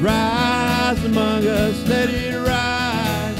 rise among us. Let it rise.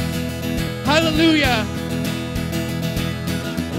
Hallelujah.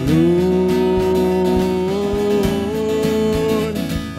Lord,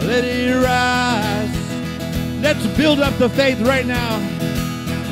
let it rise. Let's build up the faith right now.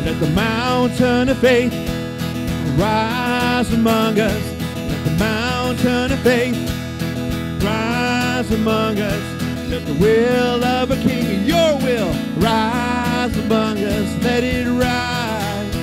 Let the mountain of faith rise among us. Let the mountain of faith rise among us. Let the will of a king, your will, rise among us. Let it rise.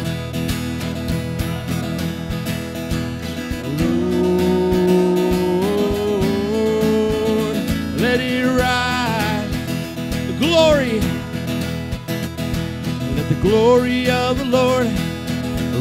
Lord, let it rise. The glory, let the glory of the Lord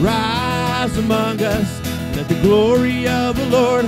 rise among us. Let the glory of the Lord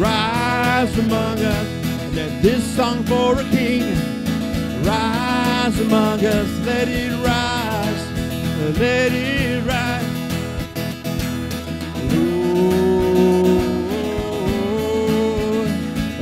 rise among us. Let this song for a king rise among us. Let it rise. Let it rise. Lord,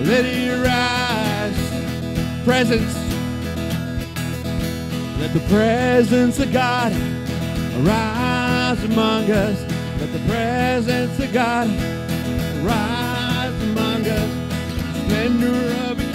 let it rise. Presence. Let the presence of God rise among us. Let the presence of God rise among us. Splendor of rise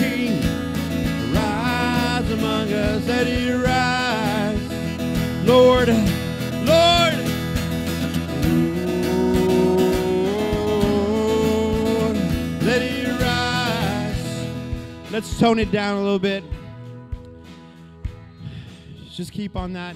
Let it rise. Lord, Lord. Lord, let it rise. Let's tone it down a little bit. Just keep on that.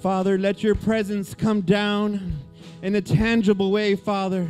Father, let your presence come down in a tangible way, Father.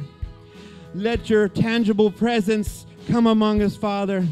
Let your tangible presence come among us, Father.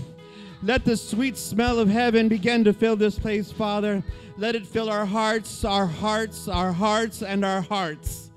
Let the sweet smell of heaven begin to fill this place, Father. Let it fill our hearts, our hearts, our hearts, and our hearts.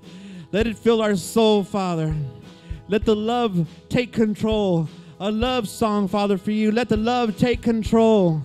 Let it fill our soul, Father. Let the love take control. A love song, Father, for you. Let the love take control.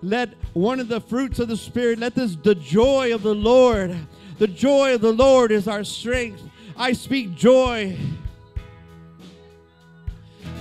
Let one of the fruits of the Spirit, let this, the joy of the Lord, the joy of the Lord is our strength. I speak joy.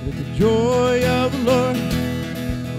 Let the joy of the Lord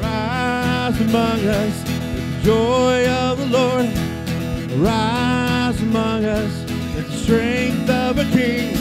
rise among us. The joy of the Lord rise among us. The strength of a king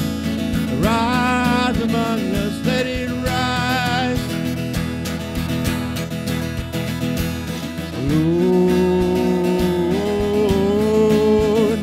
rise among us. Let it rise. Lord,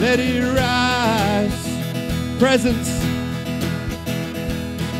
let it rise. Presence.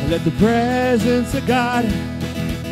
Let the presence of God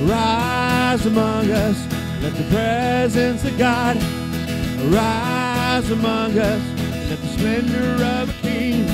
rise among us. Let the presence of God rise among us. Let the splendor of a king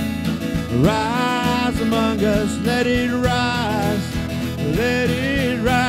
rise among us. Let it rise. Let it rise.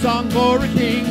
Song for a king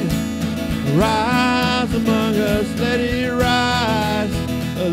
rise among us. Let it rise.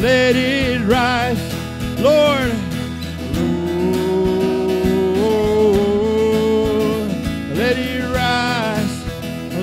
Let it rise. Lord. Lord, let it rise.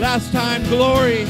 Last time, glory.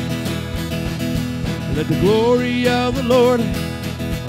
Let the glory of the Lord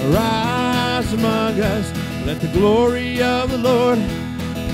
arise among us. Let the glory of the Lord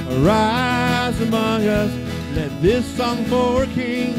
arise among us. This song for a king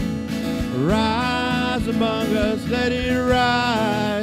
rise among us. Let it rise.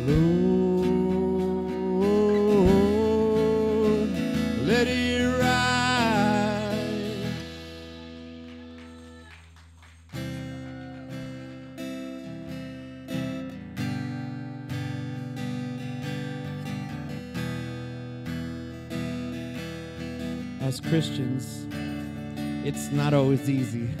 Not always easy.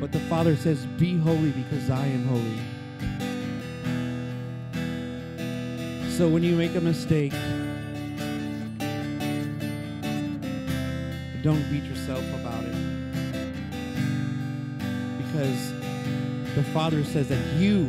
but the Father says, Be holy because I am holy. So when you make a mistake, don't beat yourself about it. Because the Father says that you,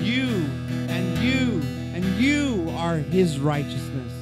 you, and you and you are his righteousness.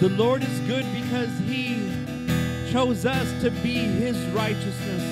The Lord is good because he chose us to be his righteousness.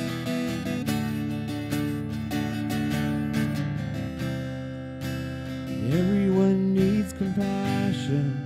Everyone needs compassion,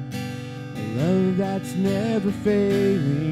a love that's never failing.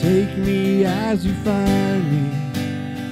Take me as you find me,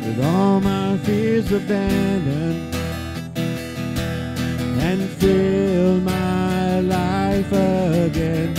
with all my fears abandoned, and fill my life again.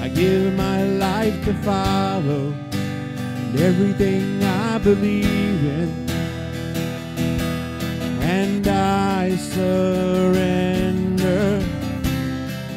I give my life to follow, and everything I believe in, and I surrender.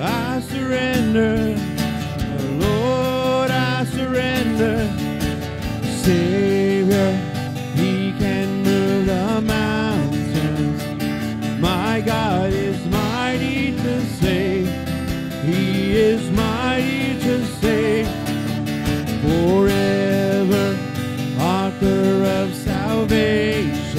I surrender. Surrender.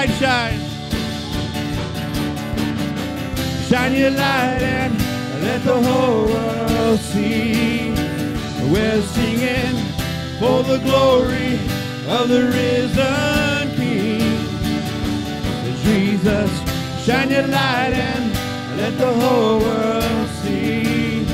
Light shine. Shine your light and let the whole world see. We're singing for the glory of the risen King. Jesus, shine your light and let the whole world see.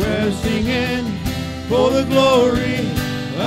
We're singing for the glory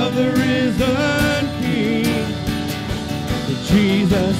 of the risen. Jesus,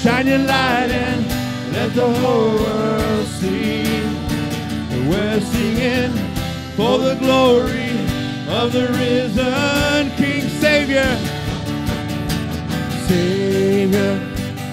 shine your light and let the whole world see. We're singing for the glory of the risen King, Savior. Savior,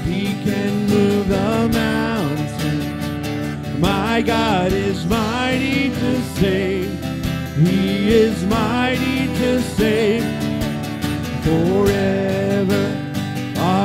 He can move the mountain. My God is mighty to save. He is mighty to save forever.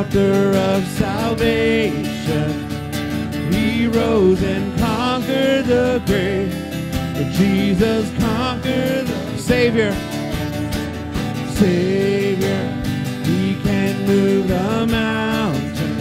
Author of salvation. He rose and conquered the grave. Jesus conquered the Savior. Savior, He can move the mountain.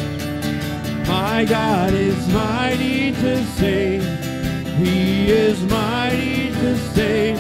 My God is mighty to save. He is mighty to save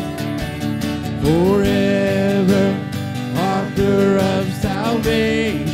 forever. Author of salvation.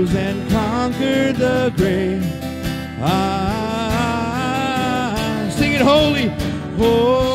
Rose and conquered the grave. Ah, sing it holy, holy.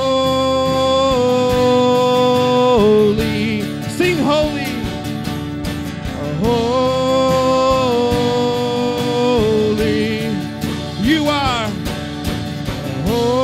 Sing holy, holy. You are holy.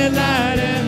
Your light, and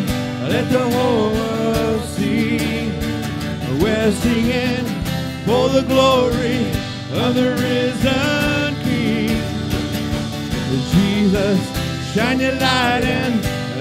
let the whole world see. We're singing for the glory of the risen King. Jesus. Shine your light and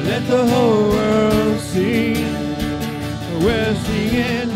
let the whole world see. We're singing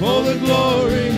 for the glory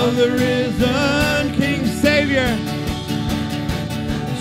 of the risen King Savior.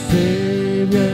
Savior,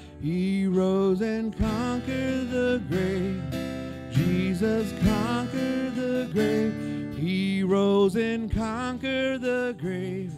He rose and conquered the grave. Jesus conquered the grave. He rose and conquered the grave.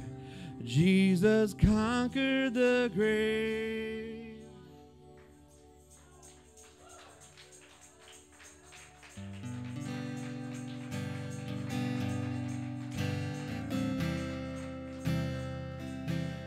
Jesus conquered the grave.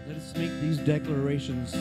Let us make these declarations.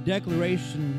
A declaration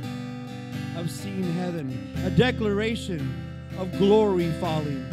of seeing heaven, a declaration of glory falling,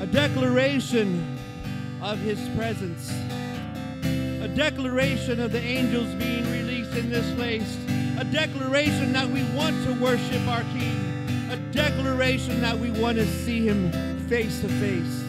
a declaration of his presence, a declaration of the angels being released in this place, a declaration that we want to worship our King, a declaration that we want to see him face to face.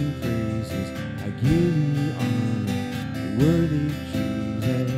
I give you honor, worthy Jesus.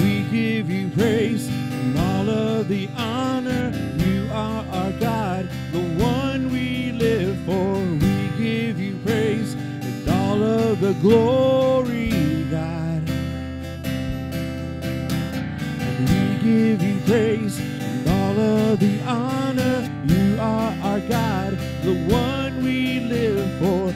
We give you praise and all of the honor. You are our God, the one we live for. We give you praise and all of the glory,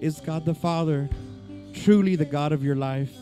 Is God the Father truly the God of your life?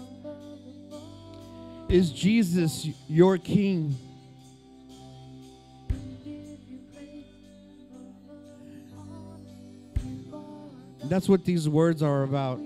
Is Jesus your King? That's what these words are about.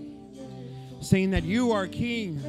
Saying that you are King,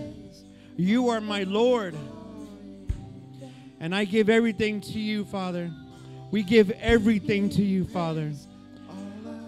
you are my Lord, and I give everything to you, Father. We give everything to you, Father.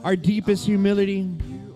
Our deepest humility,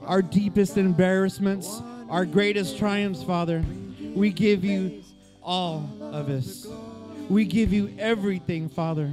our deepest embarrassments, our greatest triumphs, Father. We give you all of us. We give you everything, Father.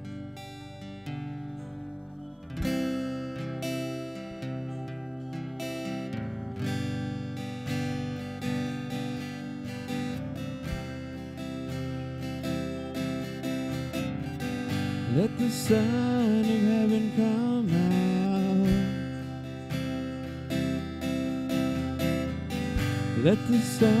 Out.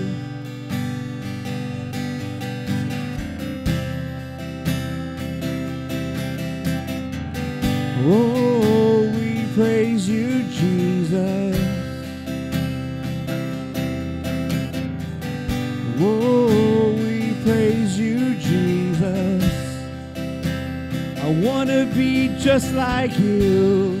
I want to be just like you.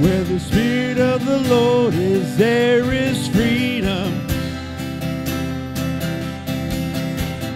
Where the Spirit of the Lord is, there is freedom.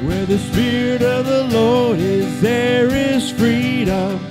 Where the Spirit of the Lord is, there is freedom.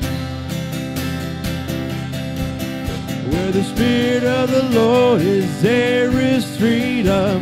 the Lord is there is freedom.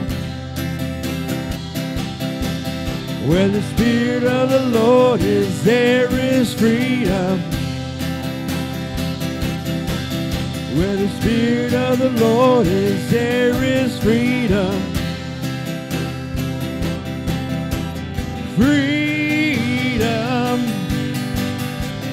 Where the Spirit of the Lord is, there is freedom. Where the Spirit of the Lord is, there is freedom. Freedom.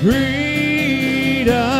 Freedom.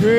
Free.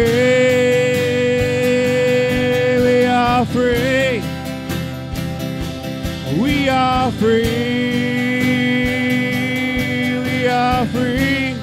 We are free. We are free. We are free.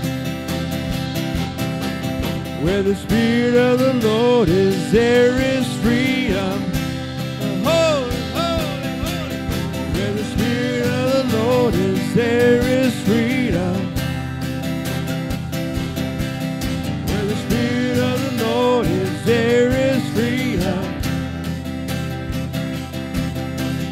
Where the Spirit of the Lord is, there is freedom.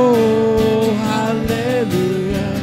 Oh, hallelujah.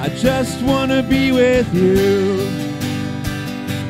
I just want to be with you.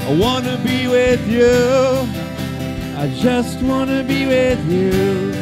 I want to be with you. I just want to be with you.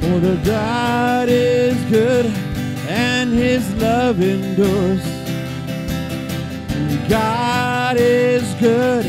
For the God is good his love endures. God is good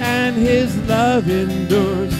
and his love endures.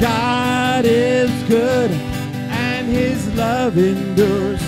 God is good and his love endures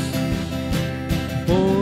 forever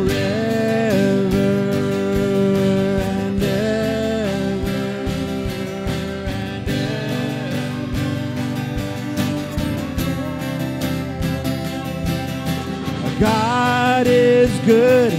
good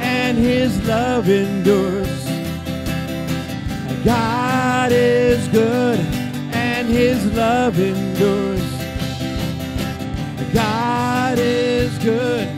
and his love endures. God is good and his love endures. God is good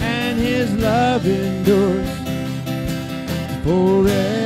and his love endures forever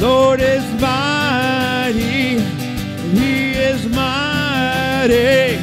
Lord is mighty, He is mighty.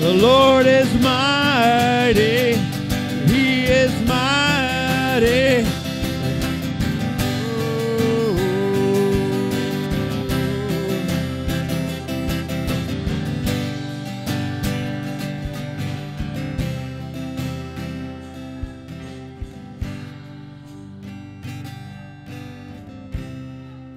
The Lord is mighty,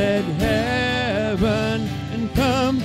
Let heaven and come.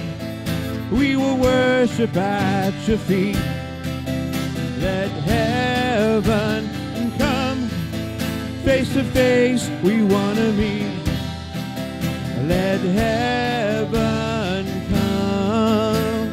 We will worship at your feet. Let heaven and come. Face to face, we want to meet. Let heaven come.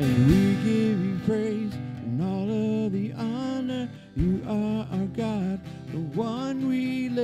And we give you praise and all of the honor. You are our God, the one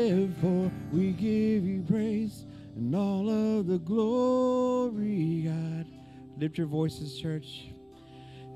live for. We give you praise and all of the glory, God. Lift your voices, church.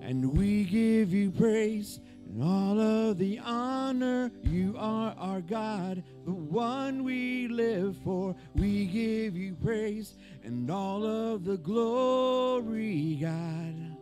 And we give you praise and all of the honor. You are our God, the one we live for. We give you praise and all of the glory, God.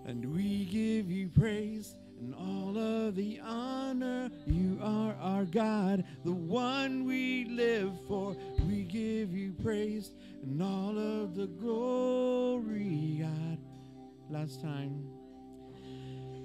and we give you praise and all of the honor. You are our God, the one we live for. We give you praise and all of the glory, God. Last time.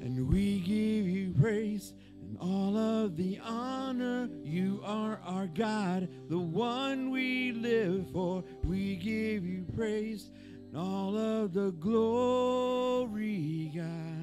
And we give you praise and all of the honor. You are our God, the one we live for. We give you praise and all of the glory, God.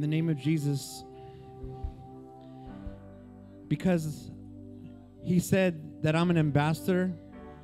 In the name of Jesus, because he said that I'm an ambassador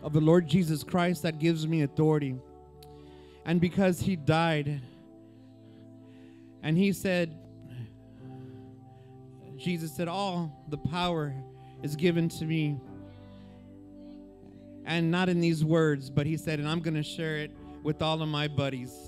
of the Lord Jesus Christ, that gives me authority. And because he died, and he said, Jesus said, All the power is given to me. And not in these words, but he said, And I'm going to share it with all of my buddies.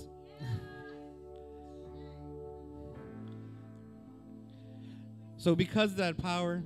So, because of that power,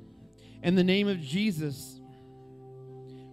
in the name of Jesus,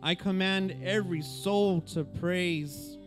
I command every soul to praise,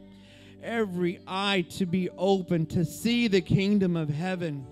every eye to be open to see the kingdom of heaven.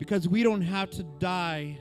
Because we don't have to die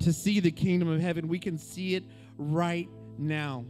to see the kingdom of heaven, we can see it right now.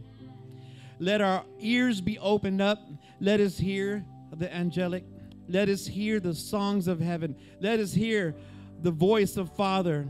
Let our ears be opened up. Let us hear the angelic. Let us hear the songs of heaven. Let us hear the voice of Father.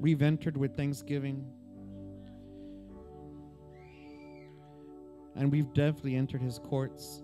We've entered with thanksgiving. And we've definitely entered his courts.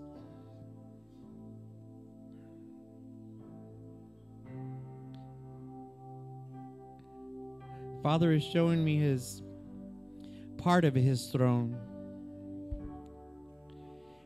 Father is showing me his part of his throne.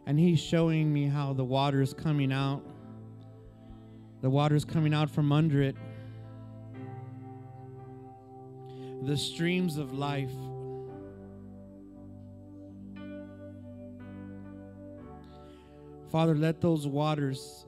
And he's showing me how the water is coming out. The water is coming out from under it. The streams of life. Father, let those waters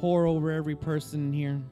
pour over every person here.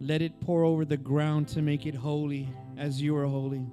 Let it pour over the ground to make it holy as you are holy.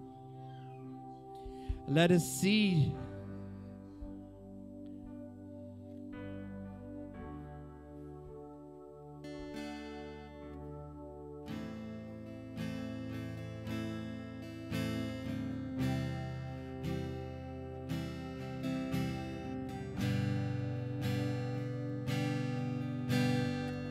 Let us see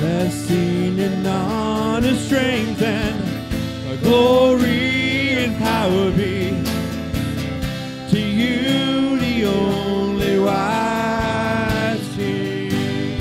Blessing and honor, strength and glory and power be to you, the only wise King.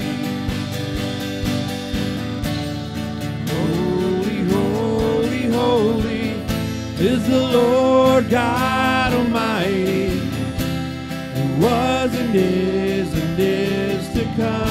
Holy, holy, holy is the Lord God Almighty, who was and is and is to come.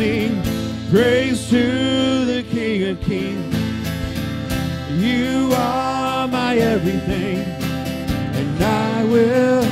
Sing praise to the King of Kings. You are my everything, and I will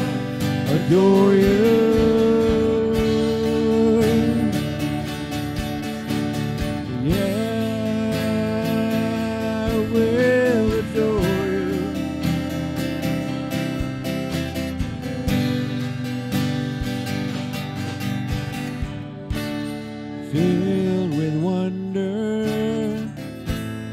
adore you.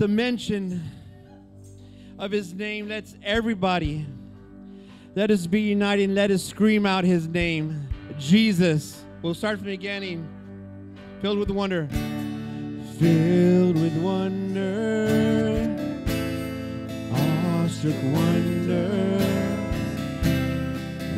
The mention of his name, let's everybody let us be united and let us scream out his name. Jesus. We'll start from the beginning. Filled with wonder. Filled with wonder. Awestruck wonder.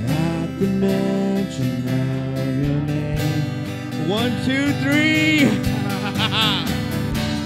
At the mention of your name. One, two, three.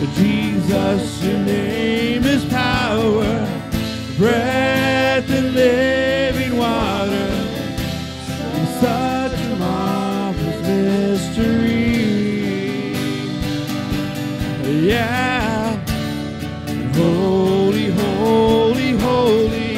Jesus, your name is power, breath and living water. Such a marvelous mystery. Yeah. Holy, holy, holy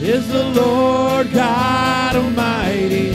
is the Lord God Almighty,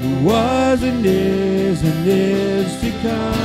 who was and is and is to come.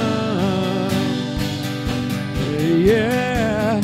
Yeah.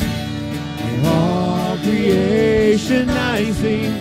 All creation I sing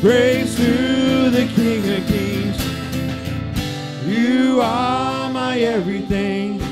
praise to the King of Kings. You are my everything,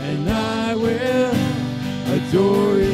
and I will adore you.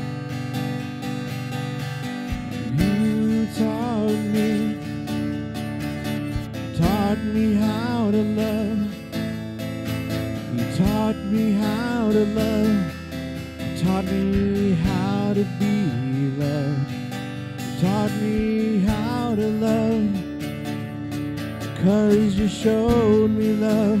showed me love.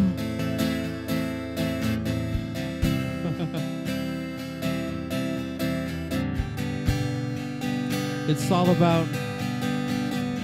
it's all about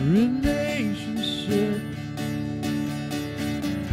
relationship,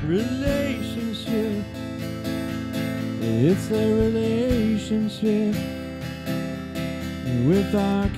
relationship. It's a relationship with our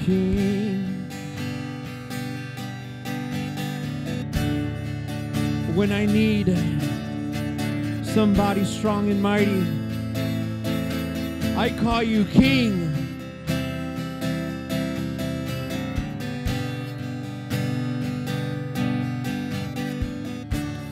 somebody strong and mighty. I call you King.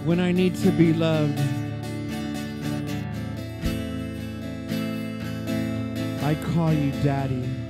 When I need to be loved, I call you Daddy.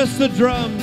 Just the drums.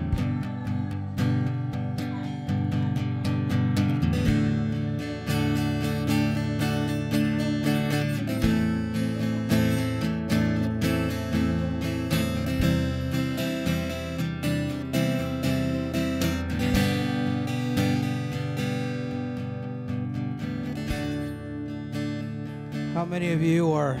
Many of you are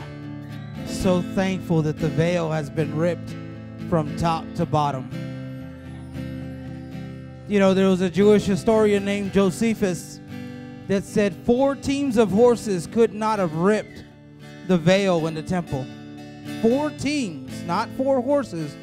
so thankful that the veil has been ripped from top to bottom? You know, there was a Jewish historian named Josephus that said four teams of horses could not have ripped the veil in the temple. Four teams, not four horses,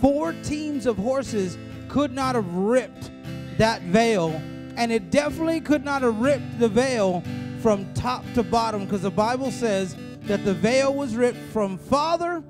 four teams of horses could not have ripped that veil, and it definitely could not have ripped the veil from top to bottom because the Bible says that the veil was ripped from Father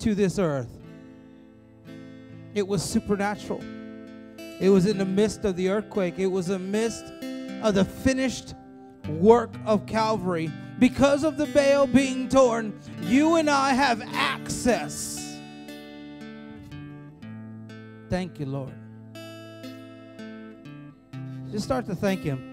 to this earth. It was supernatural. It was in the midst of the earthquake. It was in the midst of the finished work of Calvary. Because of the veil being torn, you and I have access. Thank you, Lord. Just start to thank Him.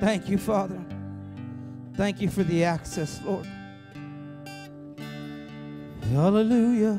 Thank you, Father. Thank you for the access, Lord. Hallelujah.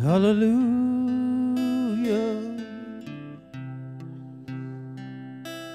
Hallelujah.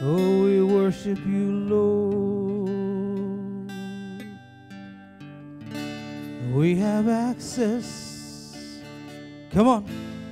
Oh, we worship you, Lord. We have access. Come on.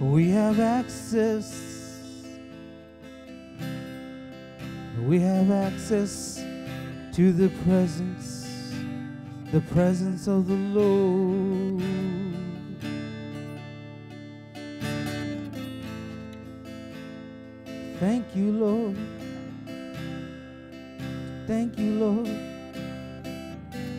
We have access. We have access to the presence, the presence of the Lord. Thank you, Lord. Thank you, Lord.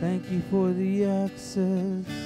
Thank you for the access.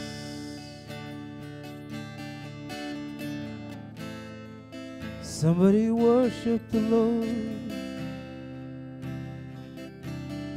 Somebody worship the Lord.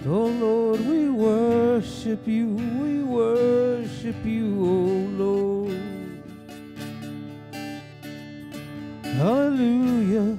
Oh Lord, we worship you, we worship you, oh Lord. Hallelujah.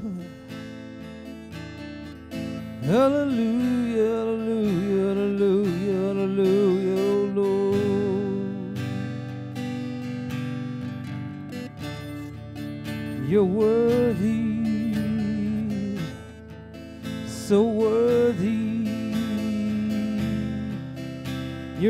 Hallelujah,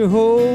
You're holy,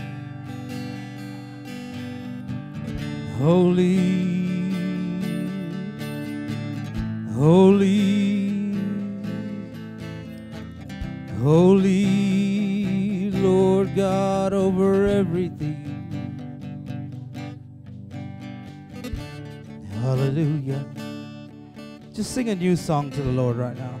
new song to the Lord right now.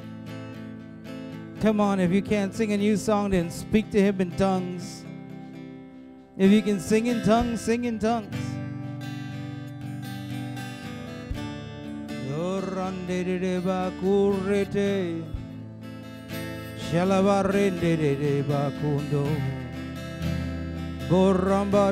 Come on, if you can't sing a new song, then speak to Him in tongues. If you can sing in tongues, sing in tongues.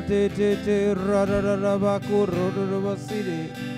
Te te te radara bakuroro basiri.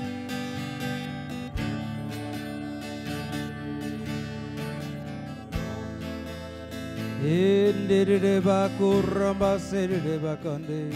Endere bakuramba serere bakande.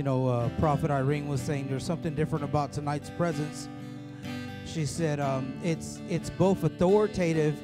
You know, uh, Prophet Irene was saying there's something different about tonight's presence. She said um, it's it's both authoritative,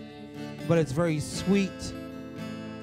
but it's very sweet.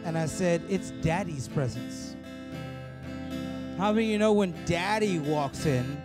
And I said it's Daddy's presence. How many you know when Daddy walks in,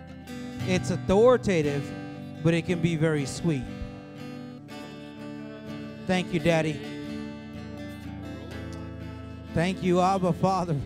it's authoritative, but it can be very sweet. Thank you, Daddy. Thank you, Abba, Father.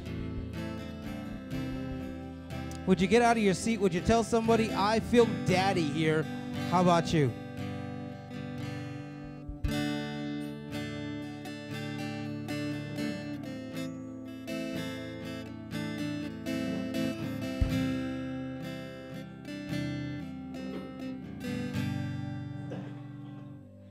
Would you get out of your seat? Would you tell somebody, I feel daddy here? How about you?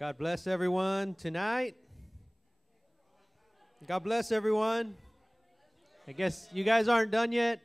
God bless everyone tonight. God bless everyone. I guess you guys aren't done yet.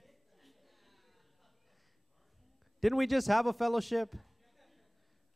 Didn't we just have a fellowship?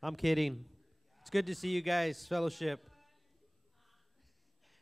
I'm kidding. It's good to see you guys, fellowship.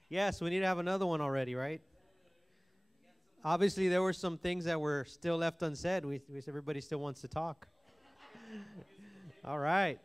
Yes, we need to have another one already, right? Obviously, there were some things that were still left unsaid. We, we everybody still wants to talk. All right.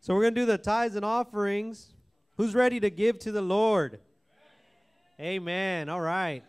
So we're going to do the tithes and offerings. Who's ready to give to the Lord? Amen. All right.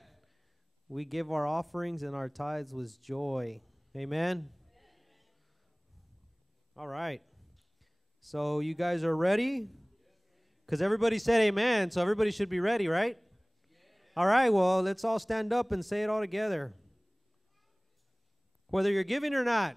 We give our offerings and our tithes with joy. Amen. All right. So you guys are ready? Because everybody said amen, so everybody should be ready, right? All right, well, let's all stand up and say it all together. Whether you're giving or not,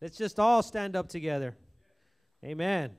let's just all stand up together. Amen.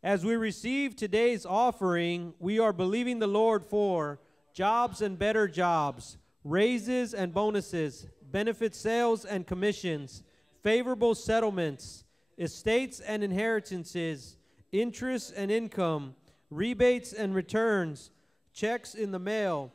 As we receive today's offering, we are believing the Lord for jobs and better jobs, raises and bonuses, benefit sales and commissions, favorable settlements, estates and inheritances, interest and income, rebates and returns, checks in the mail,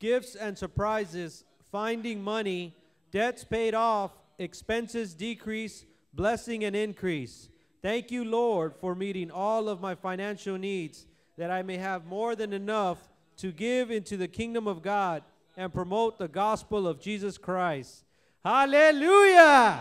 gifts and surprises, finding money, debts paid off, expenses decrease, blessing and increase. Thank you, Lord, for meeting all of my financial needs, that I may have more than enough to give into the kingdom of God and promote the gospel of Jesus Christ. Hallelujah!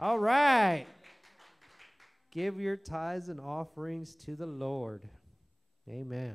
All right. Give your tithes and offerings to the Lord. Amen.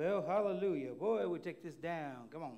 Well, hallelujah. Boy, we take this down. Come on.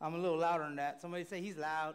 I'm a little louder than that. Somebody say he's loud.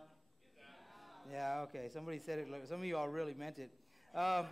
Yeah, okay. Somebody said it. Some of you all really meant it. Um,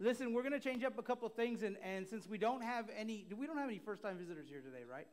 listen, we're going to change up a couple of things, and, and since we don't have any, we don't have any first-time visitors here today, right?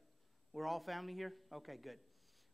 We're all family here. Okay, good.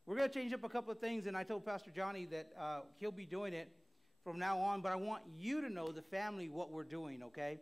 We're going to change up a couple of things, and I told Pastor Johnny that uh, he'll be doing it from now on. But I want you to know, the family, what we're doing. Okay.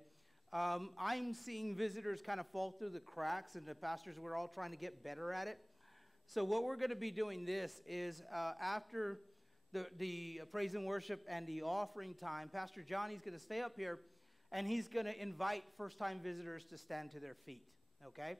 Um, I'm seeing visitors kind of fall through the cracks, and the pastors, we're all trying to get better at it. So, what we're going to be doing this is uh, after the, the praise and worship and the offering time, Pastor Johnny's going to stay up here and he's going to invite first time visitors to stand to their feet. Okay?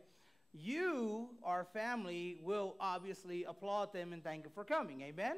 You, our family, will obviously applaud them and thank them for coming. Amen?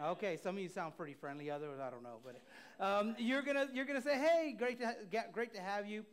Okay, some of you sound pretty friendly. Others, I don't know, but um, you're gonna you're gonna say, "Hey, great to ha- great to have you,"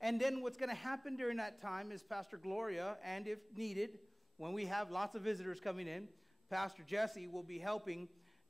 and then what's gonna happen during that time is Pastor Gloria, and if needed, when we have lots of visitors coming in, Pastor Jesse will be helping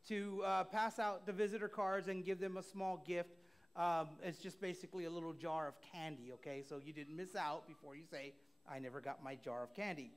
to uh, pass out the visitor cards and give them a small gift. Um, it's just basically a little jar of candy. Okay, so you didn't miss out before you say, "I never got my jar of candy."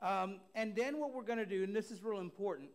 Um, and then what we're gonna do, and this is real important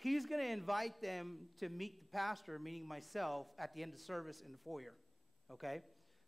he's going to invite them to meet the pastor, meaning myself, at the end of service in the foyer. Okay?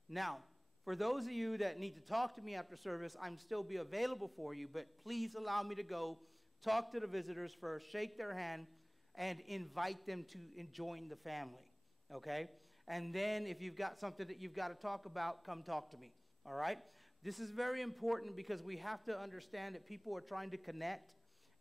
Now, for those of you that need to talk to me after service, I'm still be available for you, but please allow me to go talk to the visitors first, shake their hand, and invite them to join the family. Okay? And then if you've got something that you've got to talk about, come talk to me. All right? This is very important because we have to understand that people are trying to connect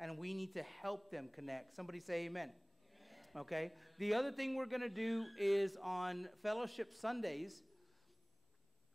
and we need to help them connect. Somebody say amen. amen. Okay? The other thing we're going to do is on fellowship Sundays,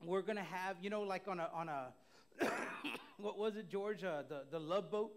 we're going to have, you know, like on a, on a what was it, George? Uh, the, the love boat.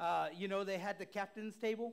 Uh, you know, they had the captain's table.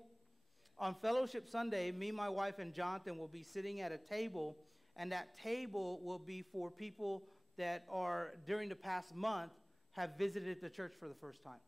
On Fellowship Sunday, me, my wife, and Jonathan will be sitting at a table, and that table will be for people that are, during the past month, have visited the church for the first time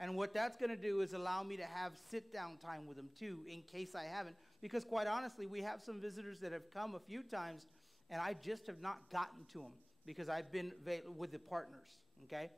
And what that's going to do is allow me to have sit down time with them too, in case I haven't. Because quite honestly, we have some visitors that have come a few times, and I just have not gotten to them because I've been with the partners. Okay?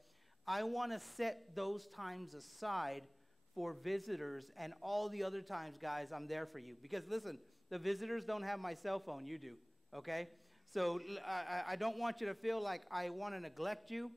I want to set those times aside for visitors, and all the other times, guys, I'm there for you. Because listen, the visitors don't have my cell phone, you do. Okay? So I don't want you to feel like I want to neglect you,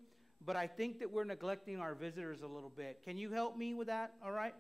but I think that we're neglecting our visitors a little bit. Can you help me with that? All right?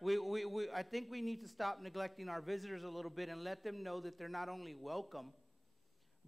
We, we, we, I think we need to stop neglecting our visitors a little bit and let them know that they're not only welcome,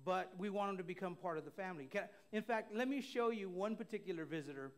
but we want them to become part of the family. Can, in fact, let me show you one particular visitor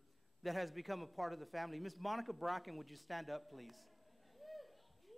that has become a part of the family. Miss Monica Bracken, would you stand up, please?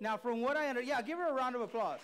Now, from what I understand, yeah, give her a round of applause.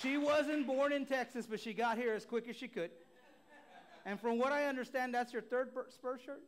She wasn't born in Texas, but she got here as quick as she could. And from what I understand, that's your third Spurs shirt?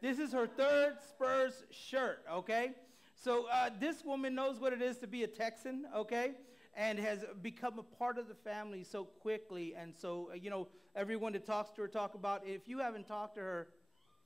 This is her third Spurs shirt, okay? So uh, this woman knows what it is to be a Texan, okay? And has become a part of the family so quickly. And so, uh, you know, everyone that talks to her talk about, if you haven't talked to her,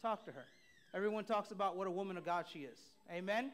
talk to her. Everyone talks about what a woman of God she is. Amen?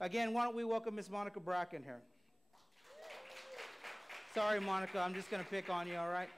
Again, why don't we welcome Miss Monica Bracken here? Sorry, Monica, I'm just going to pick on you, all right?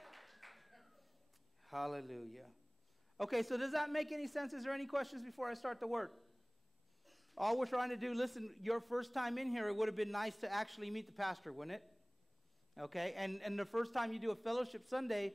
Hallelujah. Okay, so does that make any sense? Is there any questions before I start the word? All we're trying to do, listen, your first time in here, it would have been nice to actually meet the pastor, wouldn't it? Okay, and, and the first time you do a fellowship Sunday,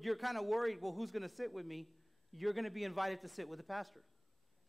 you're kind of worried, well, who's going to sit with me? You're going to be invited to sit with the pastor.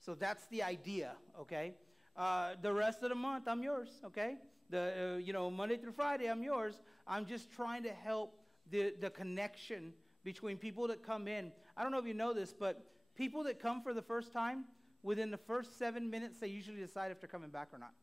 So that's the idea, okay? Uh, the rest of the month, I'm yours, okay? The, uh, you know, Monday through Friday, I'm yours. I'm just trying to help the, the connection between people that come in. I don't know if you know this, but people that come for the first time, within the first seven minutes, they usually decide if they're coming back or not.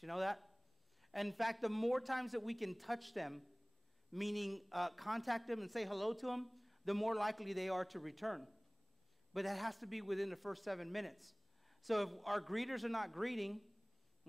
Do you know that? And in fact, the more times that we can touch them, meaning uh, contact them and say hello to them, the more likely they are to return. But that has to be within the first seven minutes. So if our greeters are not greeting,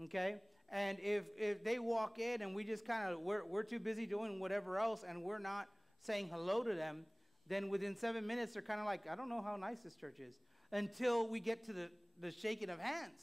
okay, and if, if they walk in and we just kind of, we're, we're too busy doing whatever else and we're not saying hello to them, then within seven minutes they're kind of like, I don't know how nice this church is, until we get to the, the shaking of hands.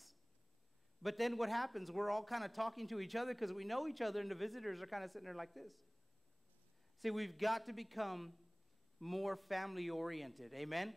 But then what happens? We're all kind of talking to each other because we know each other, and the visitors are kind of sitting there like this. See, we've got to become more family oriented. Amen?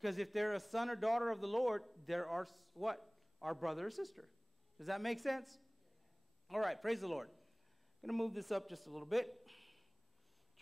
Because if they're a son or daughter of the Lord, they're our what? Our brother or sister. Does that make sense? All right, praise the Lord. I'm going to move this up just a little bit.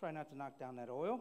Try not to knock down that oil.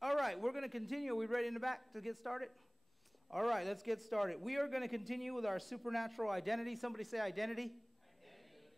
All right, we're going to continue. Are we ready in the back to get started? All right, let's get started. We are going to continue with our supernatural identity. Somebody say identity.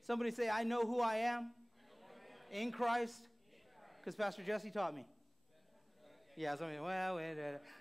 Somebody say, I know who I am in Christ. Because Pastor Jesse taught me. Yeah, somebody, well, wait,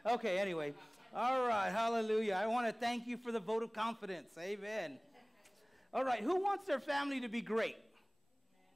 uh, okay, anyway. All right, hallelujah. I want to thank you for the vote of confidence. Amen. All right, who wants their family to be great?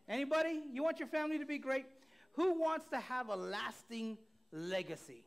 Anybody? You want your family to be great? Who wants to have a lasting legacy?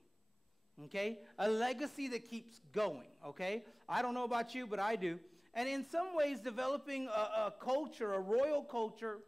Okay? A legacy that keeps going, okay? I don't know about you, but I do. And in some ways, developing a, a culture, a royal culture,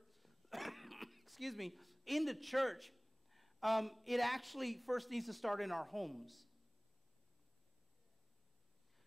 excuse me, in the church, um, it actually first needs to start in our homes.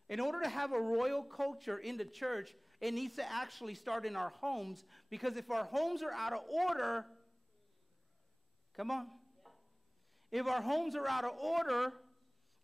In order to have a royal culture in the church, it needs to actually start in our homes because if our homes are out of order, come on. If our homes are out of order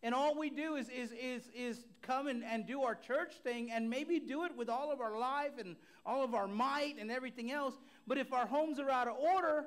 and all we do is, is, is, is come and, and do our church thing and maybe do it with all of our life and all of our might and everything else, but if our homes are out of order,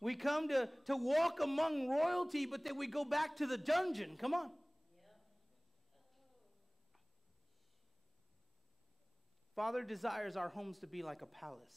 we come to, to walk among royalty, but then we go back to the dungeon. Come on. Father desires our homes to be like a palace.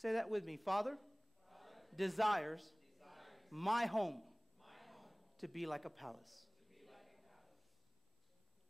Say that with me. Father, desires, my, home to be like a palace.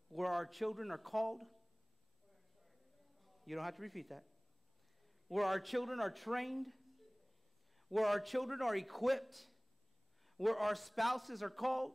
Where our children are called. You don't have to repeat that. Where our children are trained. Where our children are equipped. Where our spouses are called.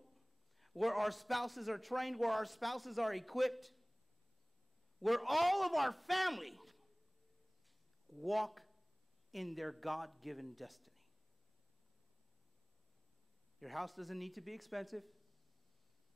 Where our spouses are trained. Where our spouses are equipped where all of our family walk in their God given destiny. Your house doesn't need to be expensive.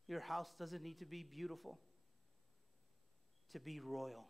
Your house doesn't need to be beautiful. To be royal.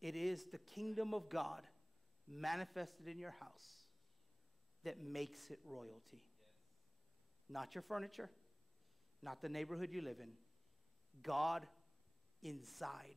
It is the kingdom of God manifested in your house that makes it royalty. Not your furniture, not the neighborhood you live in. God inside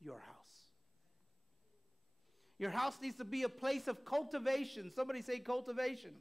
your house. Your house needs to be a place of cultivation. Somebody say cultivation.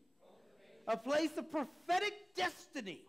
A place of prophetic destiny.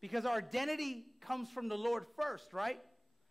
Because our identity comes from the Lord first, right?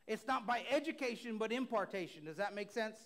It's not by education, but impartation. Does that make sense?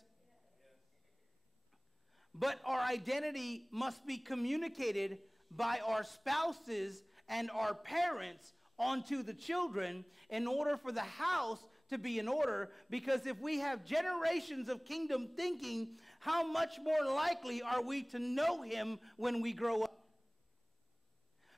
But our identity must be communicated by our spouses and our parents onto the children in order for the house to be in order. Because if we have generations of kingdom thinking, how much more likely are we to know him when we grow up?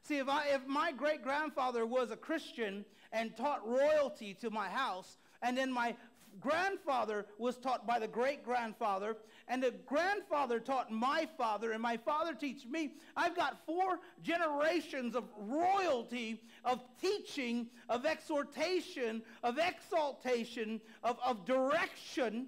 See, if, I, if my great grandfather was a Christian and taught royalty to my house, and then my grandfather was taught by the great grandfather, and the grandfather taught my father, and my father teach me. I've got four generations of royalty, of teaching, of exhortation, of exaltation, of, of direction.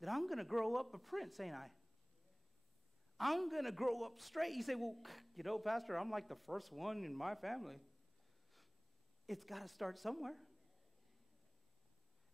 That I'm going to grow up a prince, ain't I? I'm going to grow up straight. You say, well, you know, Pastor, I'm like the first one in my family. It's got to start somewhere.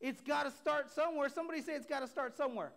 It's got to start somewhere. Somebody say it's got to start somewhere.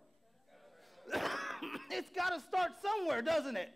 it's got to start somewhere, doesn't it?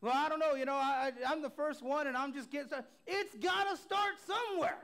Well, I don't know. You know, I, am the first one and I'm just getting started. It's got to start somewhere.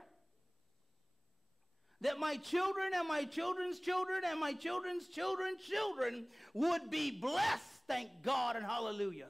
That my children and my children's children and my children's children's children would be blessed, thank God and hallelujah.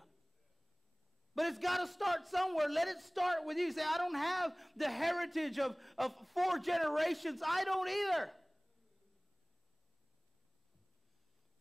But it's got to start somewhere. Let it start with you. Say, I don't have the heritage of, of four generations. I don't either.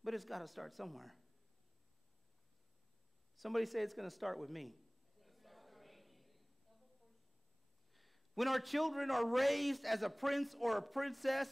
But it's got to start somewhere. Somebody say it's going to start with me. When our children are raised as a prince or a princess,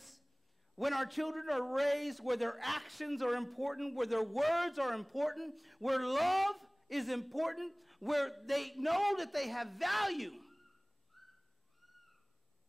when our children are raised where their actions are important, where their words are important, where love is important, where they know that they have value,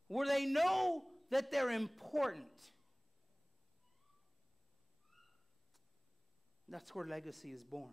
where they know that they're important. That's where legacy is born.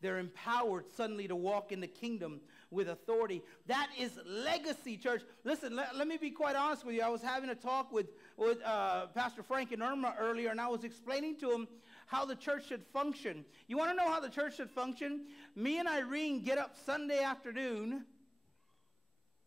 They're empowered suddenly to walk in the kingdom with authority. That is legacy, church. Listen, let, let me be quite honest with you. I was having a talk with, with uh, Pastor Frank and Irma earlier, and I was explaining to him how the church should function. You want to know how the church should function? Me and Irene get up Sunday afternoon.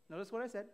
Notice what I said.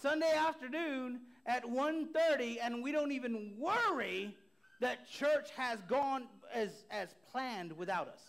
Sunday afternoon at 1.30, and we don't even worry that church has gone as, as planned without us.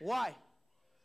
Why?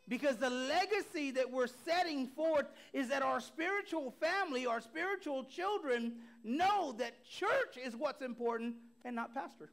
Because the legacy that we're setting forth is that our spiritual family, our spiritual children, know that church is what's important and not pastor.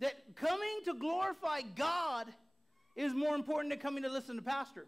That coming to glorify God is more important than coming to listen to pastor.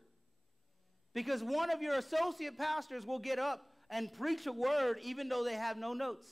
Because one of your associate pastors will get up and preach a word even though they have no notes.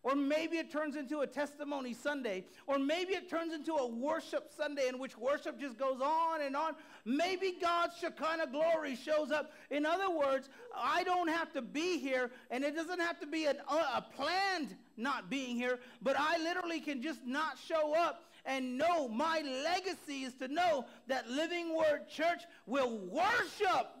Or maybe it turns into a testimony Sunday. Or maybe it turns into a worship Sunday in which worship just goes on and on. Maybe God's Shekinah glory shows up. In other words, I don't have to be here, and it doesn't have to be an, uh, a planned not being here, but I literally can just not show up and know my legacy is to know that Living Word Church will worship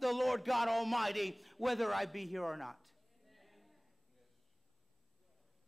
the Lord God Almighty whether I be here or not.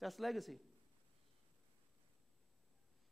That's legacy.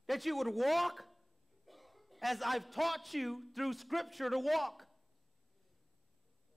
That you would walk as I've taught you through Scripture to walk.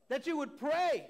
That you would pray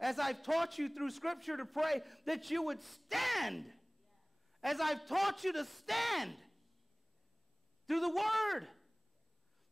as I've taught you through Scripture to pray. That you would stand as I've taught you to stand through the Word.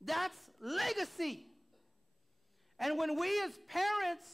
That's legacy. And when we as parents,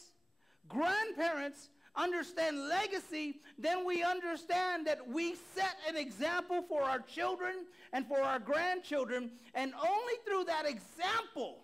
grandparents, understand legacy, then we understand that we set an example for our children and for our grandchildren. And only through that example,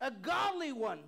a godly one,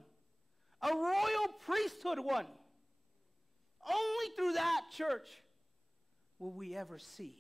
a royal priesthood one, Only through that, church, will we ever see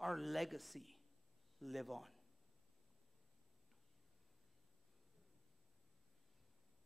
our legacy live on.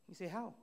You say, how?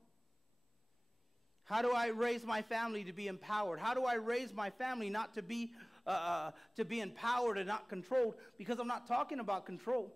How do I raise my family to be empowered? How do I raise my family not to be, uh, uh, to be empowered and not controlled? Because I'm not talking about control.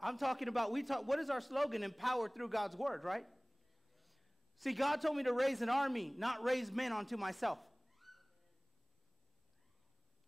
I'm talking about, we talk, what is our slogan? Empowered through God's word, right? See, God told me to raise an army, not raise men unto myself.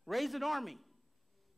Raise an army.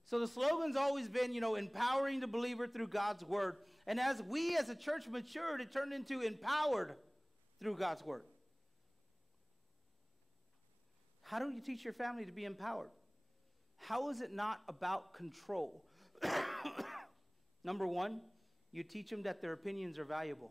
So the slogan's always been, you know, empowering the believer through God's word. And as we as a church matured, it turned into empowered through God's word. How do you teach your family to be empowered? How is it not about control? Number one, you teach them that their opinions are valuable.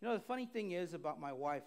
You know, the funny thing is about my wife,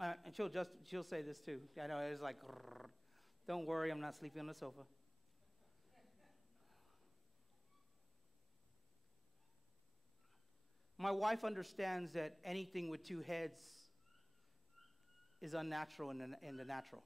uh, and she'll just she'll say this too. I know it's like, don't worry, I'm not sleeping on the sofa. My wife understands that anything with two heads is unnatural in the, in the natural.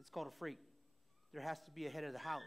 It's called a freak. There has to be a head of the house.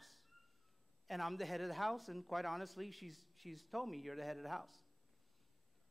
And I'm the head of the house, and quite honestly, she's, she's told me, You're the head of the house.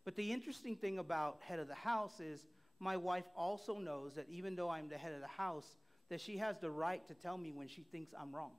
But the interesting thing about head of the house is my wife also knows that even though I'm the head of the house, that she has the right to tell me when she thinks I'm wrong.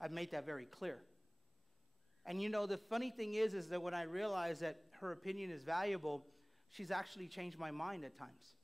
I've made that very clear. And you know, the funny thing is, is that when I realize that her opinion is valuable, she's actually changed my mind at times.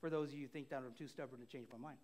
For those of you who think that I'm too stubborn to change my mind.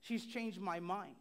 She's changed my mind.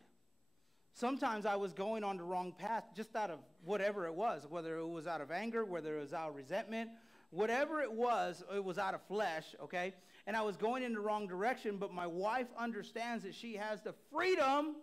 Sometimes I was going on the wrong path just out of whatever it was, whether it was out of anger, whether it was out of resentment, whatever it was, it was out of flesh, okay? And I was going in the wrong direction, but my wife understands that she has the freedom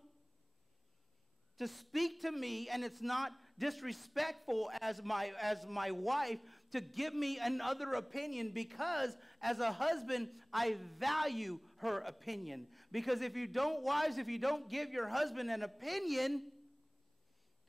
to speak to me, and it's not disrespectful as my, as my wife to give me another opinion because as a husband, I value her opinion. Because if you don't, wives, if you don't give your husband an opinion,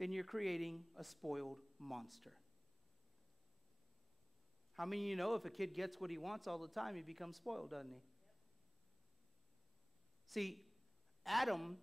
then you're creating a spoiled monster. How many of you know if a kid gets what he wants all the time, he becomes spoiled, doesn't he? See, Adam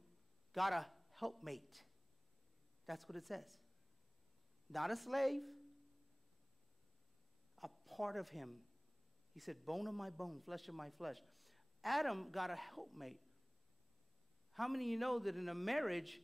got a helpmate. That's what it says. Not a slave, a part of him. He said, bone of my bone, flesh of my flesh. Adam got a helpmate. How many of you know that in a marriage,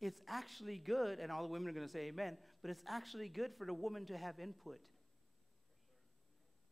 it's actually good, and all the women are going to say amen, but it's actually good for the woman to have input.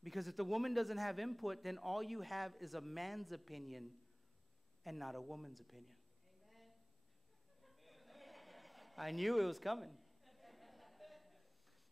Because if the woman doesn't have input, then all you have is a man's opinion and not a woman's opinion. I knew it was coming.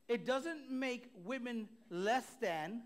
It doesn't make women less than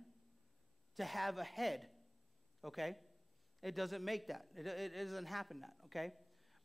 to have a head, okay? It doesn't make that. It, it, doesn't happen that, okay?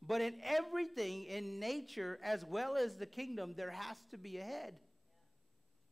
But in everything, in nature as well as the kingdom, there has to be a head.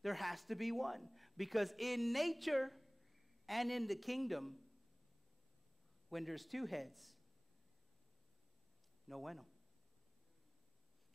There has to be one. Because in nature and in the kingdom, when there's two heads, no bueno.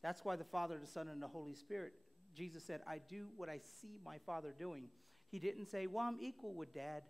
That's why the Father, the Son, and the Holy Spirit, Jesus said, I do what I see my Father doing. He didn't say, Well, I'm equal with Dad.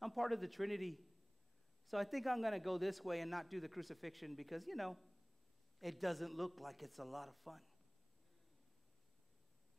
I'm part of the Trinity. So I think I'm going to go this way and not do the crucifixion because, you know, it doesn't look like it's a lot of fun.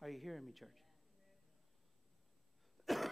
Are you hearing me, church?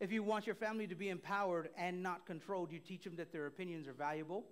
if you want your family to be empowered and not controlled, you teach them that their opinions are valuable.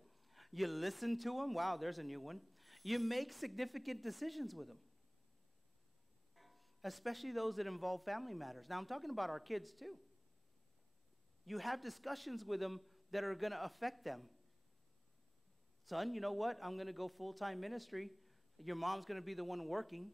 You listen to them. Wow, there's a new one. You make significant decisions with them, especially those that involve family matters. Now, I'm talking about our kids too. You have discussions with them that are going to affect them. Son, you know what? I'm going to go full time ministry. Your mom's going to be the one working.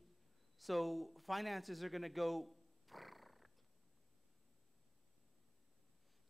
So finances are going to go.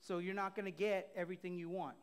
So you're not going to get everything you want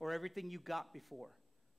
or everything you got before.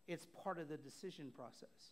It's part of the decision process.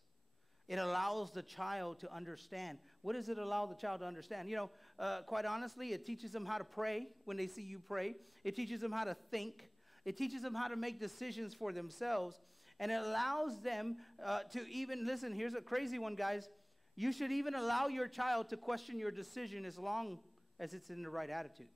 It allows the child to understand. What does it allow the child to understand? You know, uh, quite honestly, it teaches them how to pray when they see you pray. It teaches them how to think. It teaches them how to make decisions for themselves. And it allows them uh, to even, listen, here's a crazy one, guys. You should even allow your child to question your decision as long as it's in the right attitude.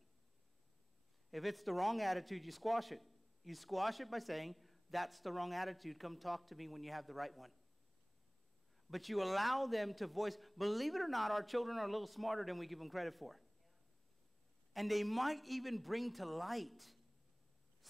If it's the wrong attitude, you squash it. You squash it by saying, That's the wrong attitude. Come talk to me when you have the right one. But you allow them to voice. Believe it or not, our children are a little smarter than we give them credit for. And they might even bring to light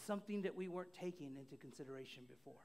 something that we weren't taking into consideration before.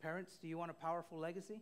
Parents, do you want a powerful legacy?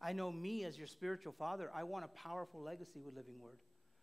I know me as your spiritual father, I want a powerful legacy with Living Word.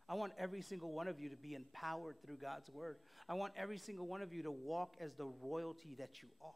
I want every single one of you to be empowered through God's Word. I want every single one of you to walk as the royalty that you are,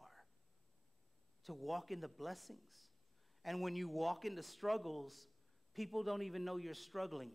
to walk in the blessings. And when you walk in the struggles, people don't even know you're struggling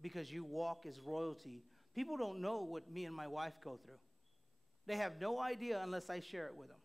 because you walk as royalty. People don't know what me and my wife go through. They have no idea unless I share it with them.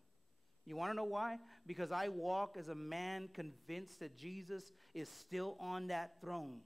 You want to know why? Because I walk as a man convinced that Jesus is still on that throne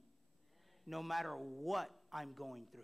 no matter what I'm going through.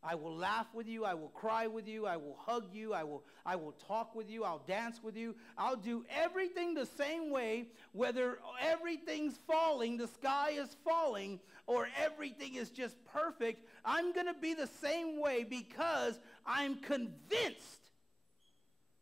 I will laugh with you. I will cry with you. I will hug you. I will, I will talk with you. I'll dance with you. I'll do everything the same way, whether everything's falling, the sky is falling, or everything is just perfect. I'm going to be the same way because I'm convinced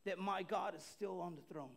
that my God is still on the throne.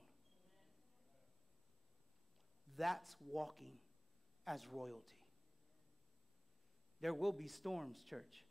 That's walking as royalty. There will be storms, church.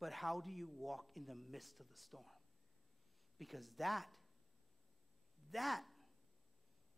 But how do you walk in the midst of the storm? Because that, that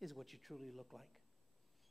is what you truly look like.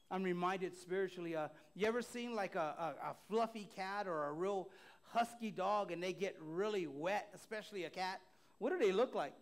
I'm reminded spiritually, uh, you ever seen like a, a, a fluffy cat or a real husky dog and they get really wet, especially a cat? What do they look like?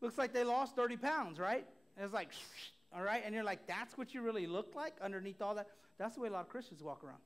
Looks like they lost 30 pounds, right? And it's like, all right? And you're like, that's what you really look like underneath all that? That's the way a lot of Christians walk around.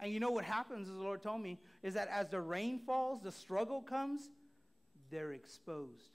And you know what happens, as the Lord told me, is that as the rain falls, the struggle comes, they're exposed.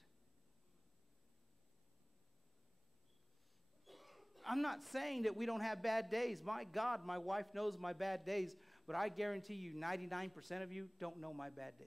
I'm not saying that we don't have bad days. My God, my wife knows my bad days, but I guarantee you 99% of you don't know my bad days.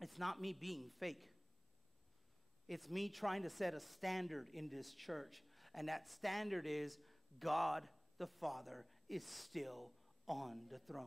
It's not me being fake. It's me trying to set a standard in this church. And that standard is God the Father is still on the throne.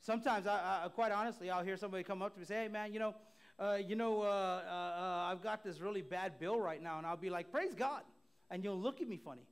Sometimes, I, I, quite honestly, I'll hear somebody come up to me and say, hey, man, you know, uh, you know, uh, uh, I've got this really bad bill right now. And I'll be like, praise God. And you'll look at me funny.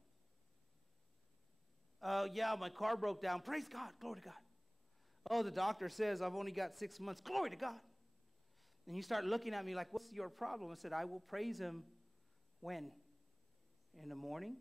Uh, yeah, my car broke down. Praise God. Glory to God. Oh, the doctor says I've only got six months. Glory to God. And you start looking at me like, what's your problem? I said, I will praise him when? In the morning?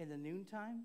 In the noontime,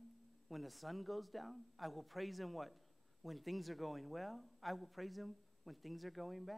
when the sun goes down. I will praise him what? When things are going well. I will praise him when things are going bad.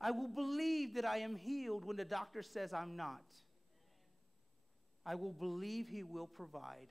I will believe that I am healed when the doctor says I'm not. I will believe he will provide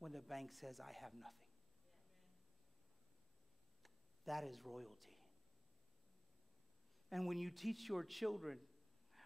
when the bank says I have nothing. That is royalty. And when you teach your children,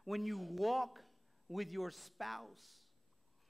when you walk with your spouse,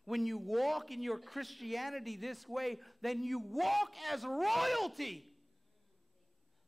when you walk in your Christianity this way, then you walk as royalty.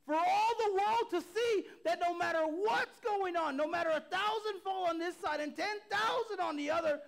For all the world to see that no matter what's going on, no matter a thousand fall on this side and 10,000 on the other,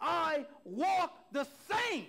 I walk the same.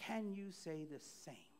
Can you say the same?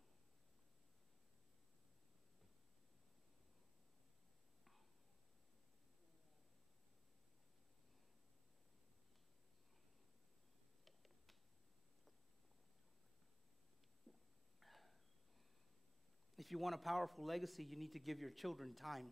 If you want a powerful legacy, you need to give your children time.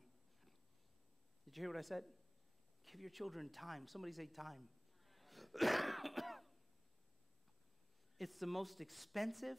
Did you hear what I said? Give your children time. Somebody say time. it's the most expensive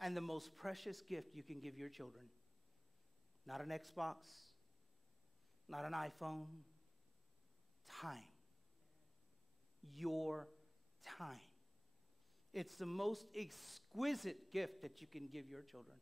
and the most precious gift you can give your children. Not an Xbox, not an iPhone. Time. Your time. It's the most exquisite gift that you can give your children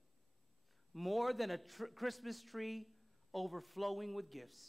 more than a tr- Christmas tree overflowing with gifts,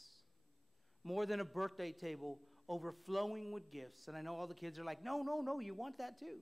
more than a birthday table overflowing with gifts. And I know all the kids are like, no, no, no, you want that too.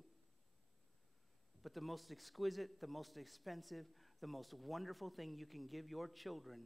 But the most exquisite, the most expensive, the most wonderful thing you can give your children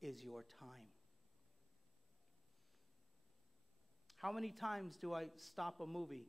is your time. How many times do I stop a movie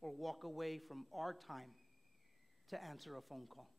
or walk away from our time to answer a phone call?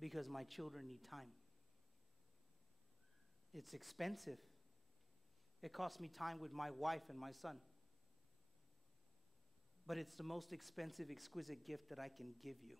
Because my children need time. It's expensive. It costs me time with my wife and my son. But it's the most expensive, exquisite gift that I can give you.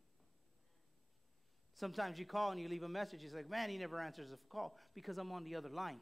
Sometimes you call and you leave a message. He's like, man, he never answers a call because I'm on the other line.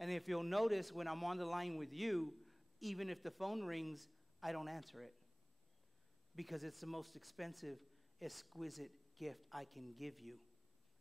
And if you'll notice, when I'm on the line with you, even if the phone rings, I don't answer it because it's the most expensive, exquisite gift I can give you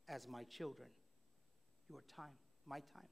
as my children your time, my time.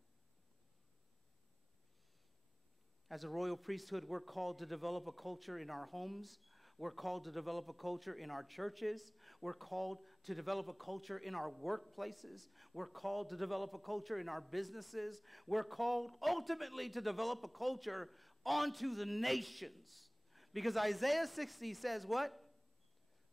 As a royal priesthood, we're called to develop a culture in our homes. We're called to develop a culture in our churches. We're called to develop a culture in our workplaces. We're called to develop a culture in our businesses. We're called ultimately to develop a culture onto the nations. Because Isaiah 60 says what?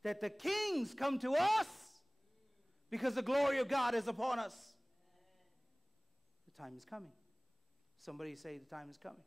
That the kings come to us because the glory of God is upon us. The time is coming. Somebody say the time is coming.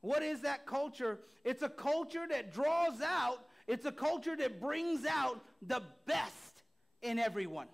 What is that culture? It's a culture that draws out, it's a culture that brings out the best in everyone.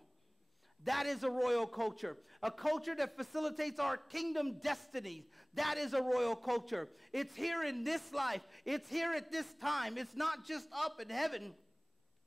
That is a royal culture. A culture that facilitates our kingdom destiny. That is a royal culture. It's here in this life. It's here at this time. It's not just up in heaven.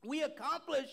We accomplish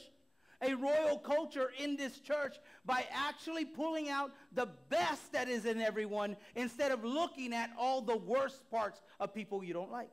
a royal culture in this church by actually pulling out the best that is in everyone instead of looking at all the worst parts of people you don't like.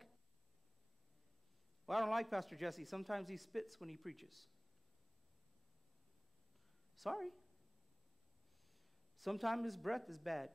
Well, I don't like Pastor Jesse. Sometimes he spits when he preaches. Sorry. Sometimes his breath is bad.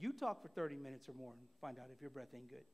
You talk for 30 minutes or more and find out if your breath ain't good.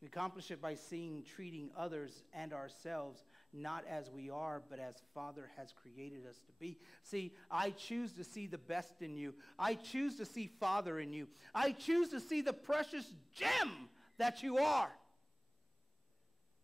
We accomplish it by seeing, treating others and ourselves not as we are, but as Father has created us to be. See, I choose to see the best in you. I choose to see Father in you. I choose to see the precious gem that you are.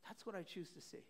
That's what I choose to see.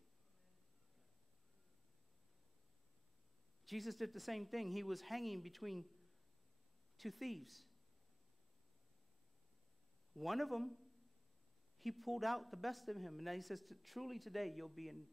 Jesus did the same thing. He was hanging between two thieves. One of them he pulled out the best of him. And then he says, Truly today you'll be in.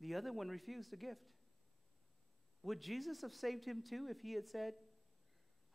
The other one refused the gift. Would Jesus have saved him too if he had said,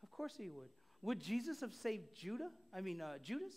Of course he would. Would Jesus have saved Judah? I mean, uh, Judas?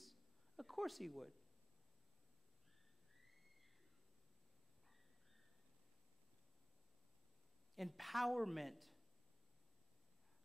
Of course he would. Empowerment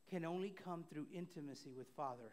can only come through intimacy with Father.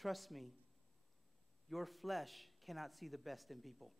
Trust me, your flesh cannot see the best in people.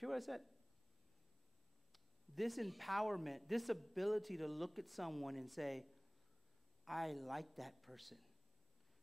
See what I said? This empowerment, this ability to look at someone and say, I like that person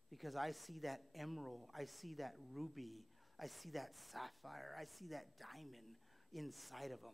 because I see that emerald, I see that ruby, I see that sapphire, I see that diamond inside of them.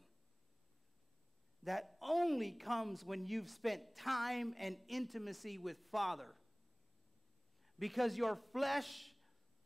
That only comes when you've spent time and intimacy with Father. Because your flesh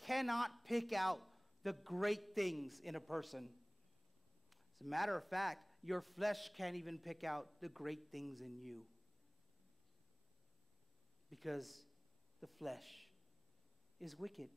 cannot pick out the great things in a person. As a matter of fact, your flesh can't even pick out the great things in you. Because the flesh is wicked.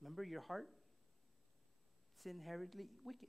Remember your heart? It's inherently wicked.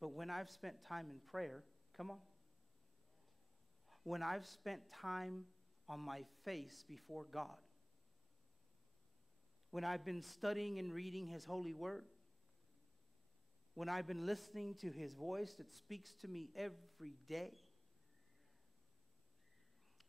But when I've spent time in prayer, come on. When I've spent time on my face before God, when I've been studying and reading His holy word, when I've been listening to His voice that speaks to me every day,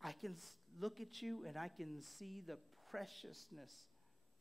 I can look at you and I can see the preciousness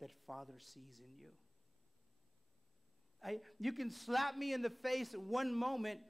that Father sees in you. I, you can slap me in the face at one moment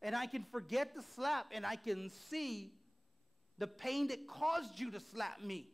and I can forget the slap and I can see the pain that caused you to slap me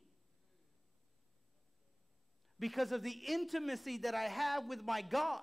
because of the intimacy that I have with my God.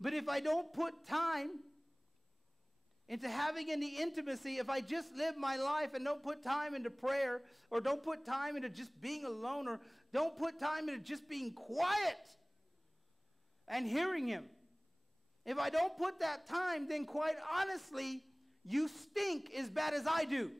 But if I don't put time into having any intimacy if I just live my life and don't put time into prayer or don't put time into just being alone or don't put time into just being quiet and hearing Him. If I don't put that time, then quite honestly, you stink as bad as I do.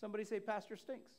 Somebody say, Pastor stinks.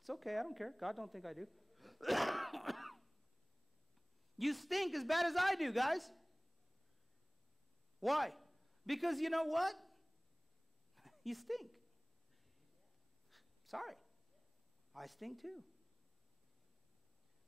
It's okay, I don't care. God don't think I do. you stink as bad as I do, guys. Why? Because you know what? You stink. Sorry. I stink too.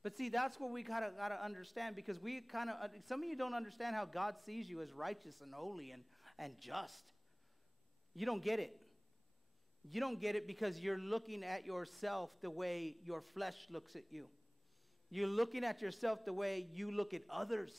But see, that's what we gotta gotta understand because we kind of uh, some of you don't understand how God sees you as righteous and holy and, and just. You don't get it. You don't get it because you're looking at yourself the way your flesh looks at you. You're looking at yourself the way you look at others.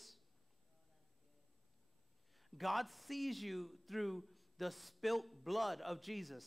God sees you through the spilt blood of Jesus.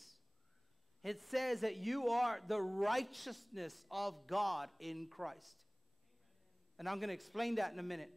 It says that you are the righteousness of God in Christ. And I'm going to explain that in a minute.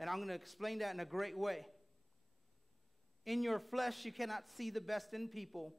And I'm going to explain that in a great way. In your flesh, you cannot see the best in people,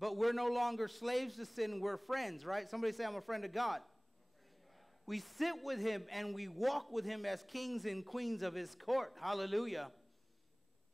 but we're no longer slaves to sin, we're friends, right? Somebody say, I'm a friend of God. We sit with him and we walk with him as kings and queens of his court. Hallelujah.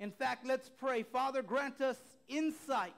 In fact, let's pray. Father, grant us insight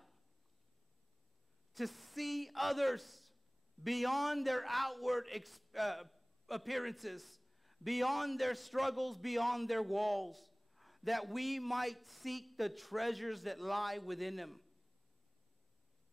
to see others beyond their outward uh, appearances, beyond their struggles, beyond their walls, that we might seek the treasures that lie within them.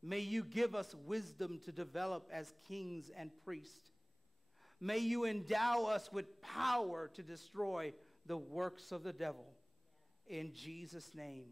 May you give us wisdom to develop as kings and priests. May you endow us with power to destroy the works of the devil. In Jesus' name,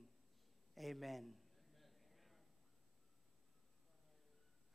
amen.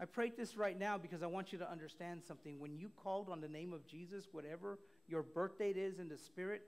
I prayed this right now because I want you to understand something. When you called on the name of Jesus, whatever your birth date is in the Spirit,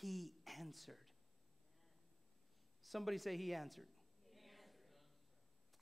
He answered. Somebody say, He answered.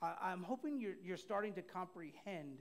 I, am hoping you're, you're starting to comprehend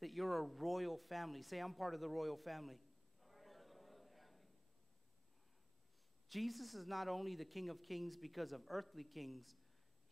that you're a royal family. Say, I'm part of the royal family. Jesus is not only the King of Kings because of earthly kings,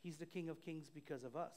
he's the King of Kings because of us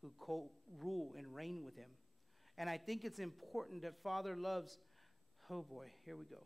who co rule and reign with him. And I think it's important that Father loves, oh boy, here we go.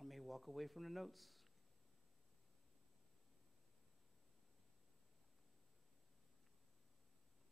I may walk away from the notes.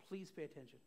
Please pay attention.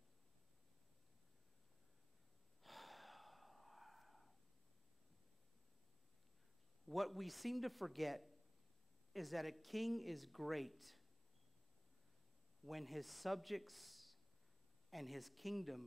What we seem to forget is that a king is great when his subjects and his kingdom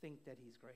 think that he's great.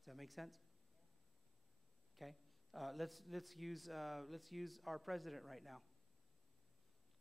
Does that make sense? Okay. Uh, let's let's use uh, let's use our president right now.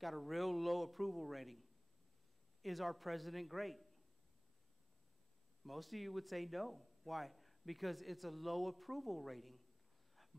Got a real low approval rating. Is our president great? Most of you would say no. Why? because it's a low approval rating.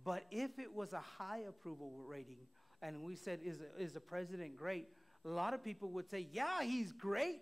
But if it was a high approval rating, and we said, is, is the president great? A lot of people would say, yeah, he's great,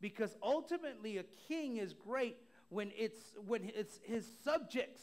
because ultimately a king is great when it's, when it's his subjects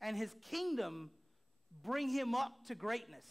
and his kingdom bring him up to greatness.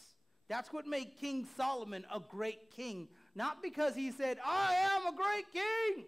That's what made King Solomon a great king. Not because he said, I am a great king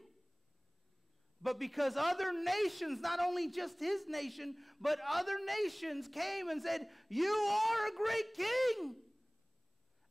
but because other nations, not only just his nation, but other nations came and said, You are a great king.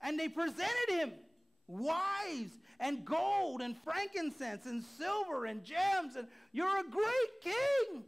And they presented him wives and gold and frankincense and silver and gems, and you're a great king.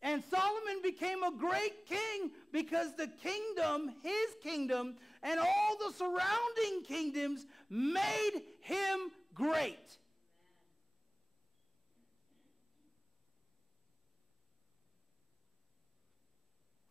And Solomon became a great king because the kingdom, his kingdom, and all the surrounding kingdoms made him great.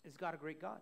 Is God a great God?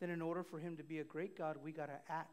Then, in order for him to be a great God, we got to act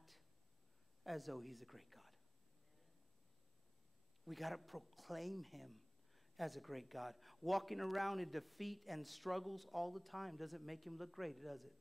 as though he's a great God. We got to proclaim him as a great God. Walking around in defeat and struggles all the time doesn't make him look great, does it?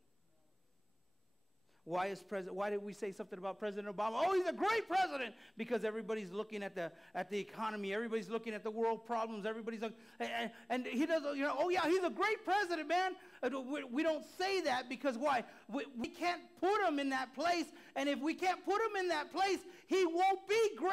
Why is president? Why did we say something about President Obama? Oh, he's a great president because everybody's looking at the at the economy. Everybody's looking at the world problems. Everybody's like, and, and he does. You know, oh yeah, he's a great president, man. Uh, we, we don't say that because why? We, we can't put him in that place, and if we can't put him in that place, he won't be great.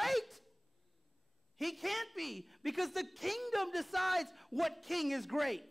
He can't be because the kingdom decides what king is great.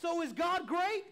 So is God great?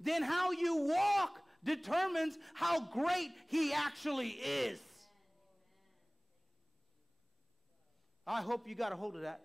Then how you walk determines how great he actually is. I hope you got a hold of that.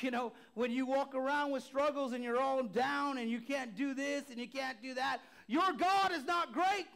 You know, when you walk around with struggles and you're all down and you can't do this and you can't do that, your God is not great.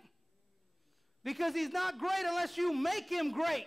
Because he's not great unless you make him great.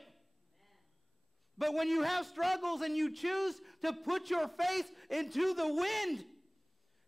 But when you have struggles and you choose to put your face into the wind,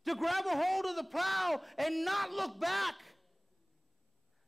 to grab a hold of the plow and not look back,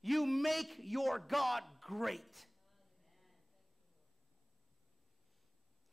you make your God great.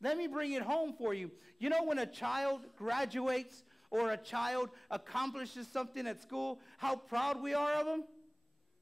Let me bring it home for you. You know, when a child graduates or a child accomplishes something at school, how proud we are of them,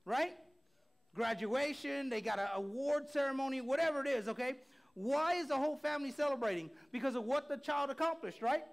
right? Graduation, they got an award ceremony, whatever it is, okay? Why is the whole family celebrating? Because of what the child accomplished, right?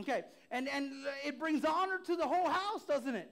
Okay. And, and it brings honor to the whole house, doesn't it?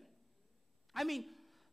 I mean,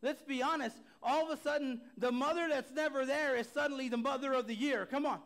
let's be honest. All of a sudden, the mother that's never there is suddenly the mother of the year. Come on.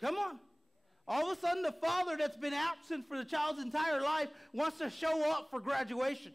Come on. All of a sudden, the father that's been absent for the child's entire life wants to show up for graduation.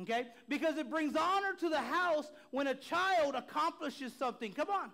Okay? Because it brings honor to the house when a child accomplishes something. Come on.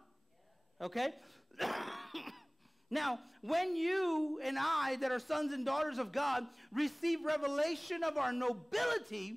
Okay? now, when you and I, that are sons and daughters of God, receive revelation of our nobility,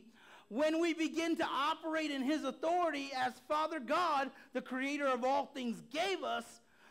when we begin to operate in his authority as Father God, the creator of all things, gave us,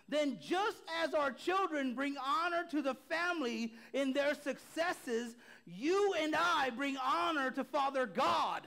then just as our children bring honor to the family in their successes, you and I bring honor to Father God.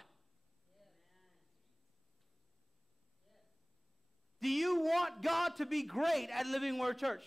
Do you want God to be great at Living Word Church?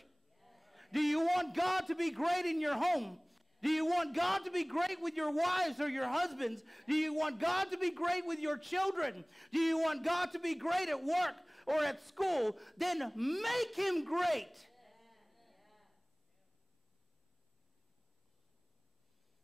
Do you want God to be great in your home? Do you want God to be great with your wives or your husbands? Do you want God to be great with your children? Do you want God to be great at work or at school? Then make him great.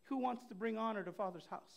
Who wants to bring honor to Father's house?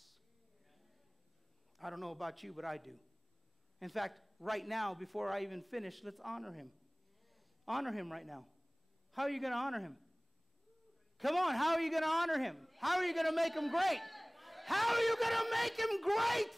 I don't know about you, but I do. In fact, right now, before I even finish, let's honor him. Honor him right now. How are you going to honor him? Come on, how are you going to honor him? How are you going to make him great? How are you going to make him great?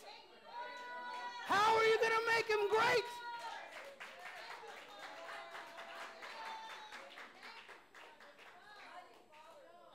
How are you going to make him great?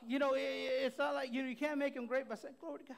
You know, it's not like you, know. you can't make him great by saying, Glory to God.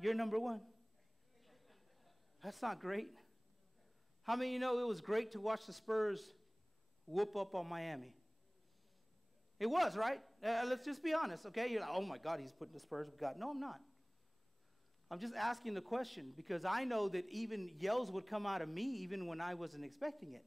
You're number one. That's not great. How many you know it was great to watch the Spurs whoop up on Miami? It was, right? Uh, let's just be honest, okay? You're like, oh my God, he's putting the Spurs with God. No, I'm not. I'm just asking the question because I know that even yells would come out of me even when I wasn't expecting it.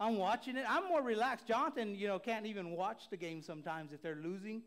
I'm watching it. I'm more relaxed. Jonathan, you know, can't even watch the game sometimes if they're losing.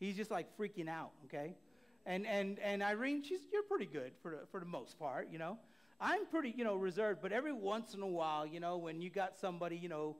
He's just like freaking out, okay? And, and, and Irene, she's, you're pretty good for the, for the most part, you know. I'm pretty, you know, reserved, but every once in a while, you know, when you got somebody, you know,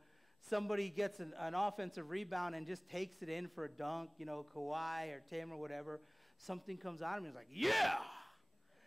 somebody gets an, an offensive rebound and just takes it in for a dunk, you know, Kawhi or Tim or whatever, something comes out of me it's like, yeah!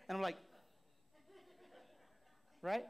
And I'm like, right?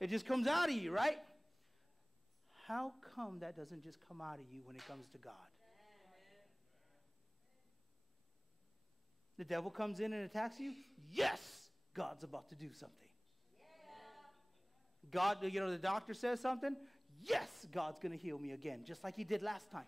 It just comes out of you, right? How come that doesn't just come out of you when it comes to God? The devil comes in and attacks you? Yes, God's about to do something. God, you know, the doctor says something? Yes, God's going to heal me again, just like he did last time.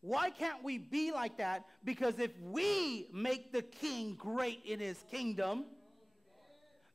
Why can't we be like that? Because if we make the king great in his kingdom,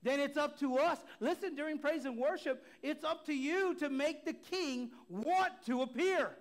then it's up to us. Listen, during praise and worship, it's up to you to make the king want to appear.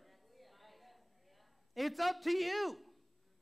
It's up to you.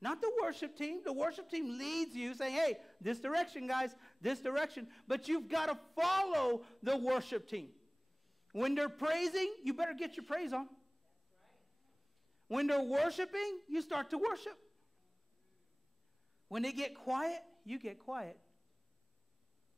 Not the worship team. The worship team leads you saying, hey, this direction, guys, this direction. But you've got to follow the worship team. When they're praising, you better get your praise on. When they're worshiping, you start to worship. When they get quiet, you get quiet.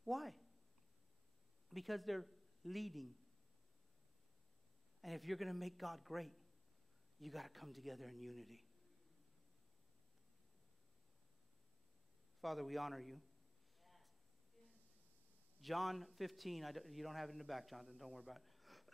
Why? Because they're leading. And if you're going to make God great, you got to come together in unity. Father, we honor you. John 15, I don't, you don't have it in the back, Jonathan, don't worry about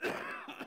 it.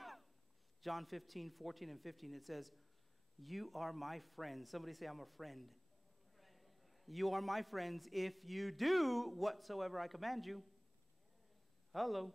John 15, 14, and 15, it says, You are my friends. Somebody say, I'm a friend. You are my friends if you do whatsoever I command you. Hello.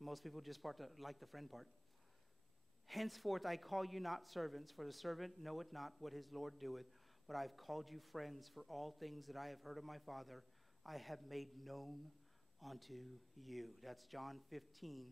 Most people just part the, like the friend part. Henceforth I call you not servants, for the servant knoweth not what his Lord doeth, but I have called you friends, for all things that I have heard of my Father I have made known unto you. That's John 15,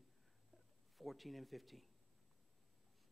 14 and 15.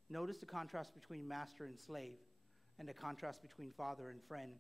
Notice the contrast between master and slave and the contrast between father and friend.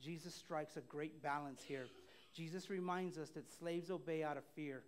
Jesus strikes a great balance here. Jesus reminds us that slaves obey out of fear,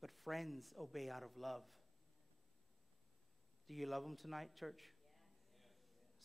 but friends obey out of love. Do you love them tonight, church?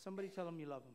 Somebody tell them you love them.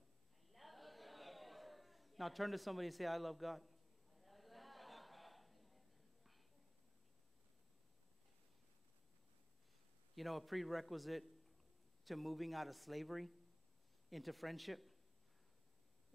Now turn to somebody and say, I love God. You know, a prerequisite to moving out of slavery into friendship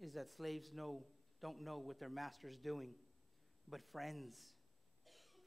is that slaves know don't know what their master's doing, but friends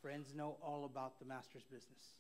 friends know all about the master's business.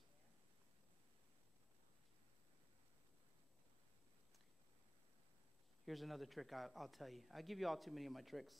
Here's another trick I, will tell you. I give you all too many of my tricks.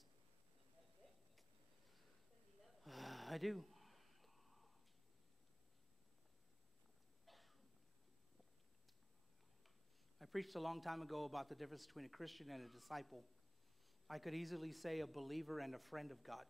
I do. I preached a long time ago about the difference between a Christian and a disciple. I could easily say a believer and a friend of God.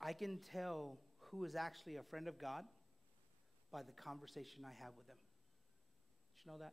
I can tell who is actually a friend of God by the conversation I have with them. Did you know that?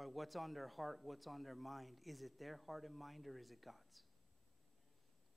By what's on their heart, what's on their mind. Is it their heart and mind or is it God's?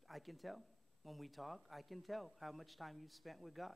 I can tell. When we talk, I can tell how much time you've spent with God.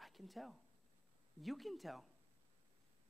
I can tell. You can tell.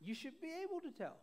You should be able to tell.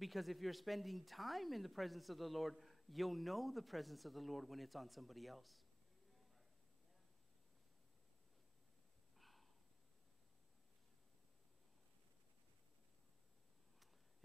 Because if you're spending time in the presence of the Lord, you'll know the presence of the Lord when it's on somebody else.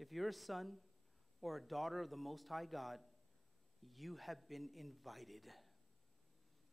If you're a son or a daughter of the Most High God, you have been invited.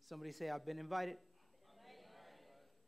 Somebody say, I've been invited.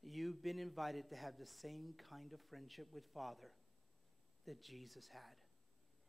You've been invited to have the same kind of friendship with Father that Jesus had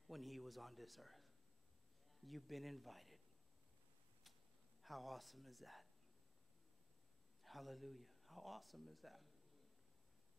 when he was on this earth. You've been invited. How awesome is that? Hallelujah. How awesome is that?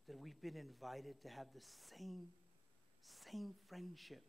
That we've been invited to have the same, same friendship,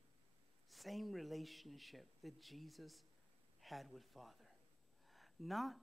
same relationship that Jesus had with Father. Not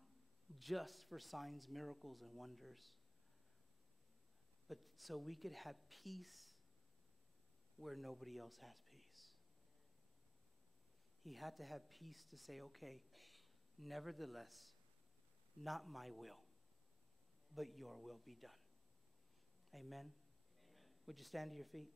just for signs, miracles, and wonders, but so we could have peace where nobody else has peace. He had to have peace to say, okay, nevertheless, not my will, but your will be done. Amen? Amen. Would you stand to your feet?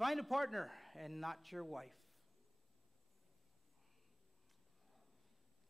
Find a partner and not your wife.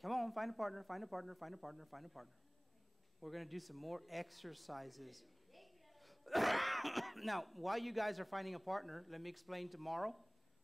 Come on, find a partner, find a partner, find a partner, find a partner. We're going to do some more exercises. now, while you guys are finding a partner, let me explain tomorrow.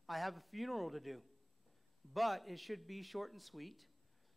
I have a funeral to do, but it should be short and sweet.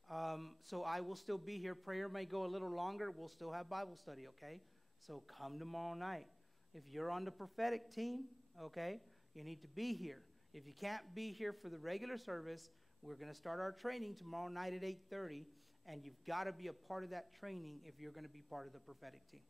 Um, so I will still be here. Prayer may go a little longer. We'll still have Bible study, okay? So come tomorrow night. If you're on the prophetic team, okay, you need to be here. If you can't be here for the regular service, we're going to start our training tomorrow night at 8:30, and you've got to be a part of that training if you're going to be part of the prophetic team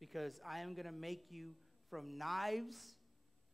because I am going to make you from knives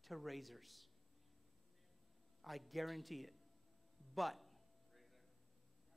to razors. I guarantee it. But,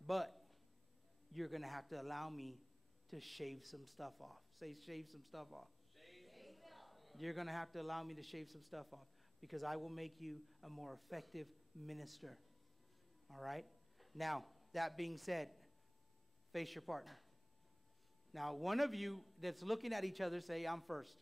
but, you're going to have to allow me to shave some stuff off. Say, shave some stuff off. You're going to have to allow me to shave some stuff off because I will make you a more effective minister. All right? Now, that being said, face your partner. Now, one of you that's looking at each other say, I'm first.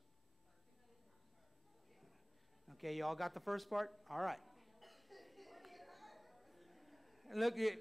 Okay, y'all got the first part? All right. Look at a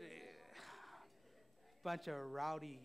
bunch of rowdy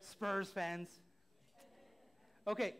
Spurs fans. Okay,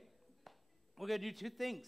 we're going to do two things.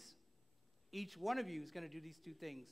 Each one of you is going to do these two things.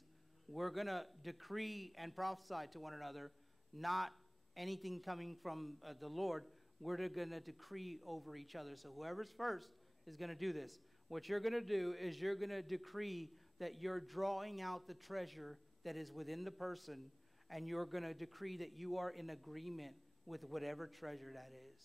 We're going to decree and prophesy to one another, not anything coming from uh, the Lord. We're going to decree over each other. So whoever's first is going to do this. What you're going to do is you're going to decree that you're drawing out the treasure that is within the person, and you're going to decree that you are in agreement with whatever treasure that is.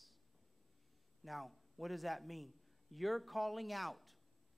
Now, what does that mean? You're calling out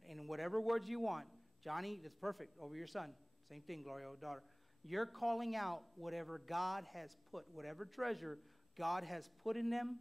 in whatever words you want. Johnny, that's perfect over your son. Same thing, Gloria, oh, daughter. You're calling out whatever God has put, whatever treasure God has put in them.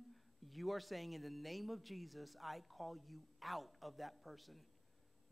You are saying, in the name of Jesus, I call you out of that person,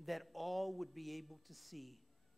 that all would be able to see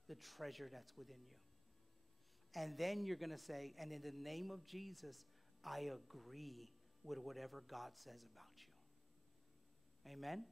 the treasure that's within you. And then you're going to say, and in the name of Jesus, I agree with whatever God says about you. Amen?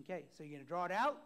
Okay, so you're going to draw it out,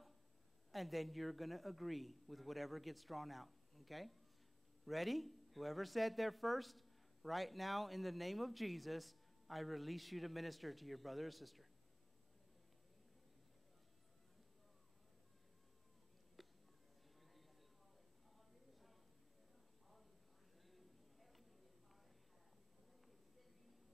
and then you're going to agree with whatever gets drawn out. Okay? Ready? Whoever said there first, right now, in the name of Jesus, I release you to minister to your brother or sister.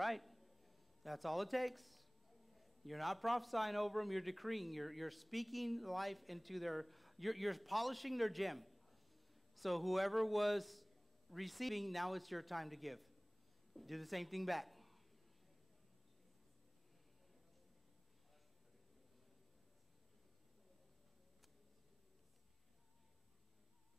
Right. That's all it takes. You're not prophesying over them, you're decreeing. You're, you're speaking life into their, you're, you're polishing their gem. So whoever was receiving, now it's your time to give. Do the same thing back.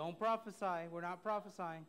Don't prophesy. We're not prophesying.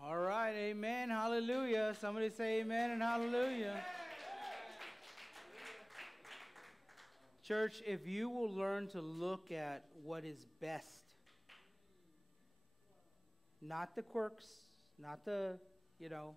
All right, amen, hallelujah. Somebody say amen and hallelujah. Church, if you will learn to look at what is best, not the quirks, not the, you know,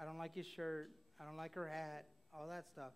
I don't like his shirt, I don't like her hat, all that stuff.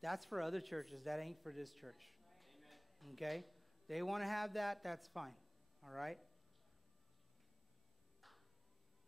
That's for other churches. That ain't for this church. Okay? They want to have that, that's fine. All right?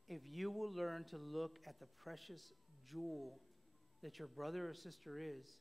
If you will learn to look at the precious jewel that your brother or sister is,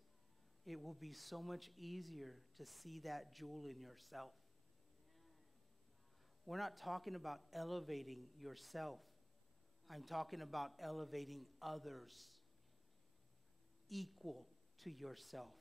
it will be so much easier to see that jewel in yourself. We're not talking about elevating yourself. I'm talking about elevating others equal to yourself.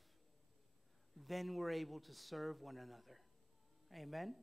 Then we're able to serve one another. Amen?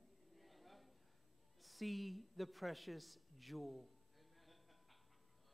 See the precious jewel.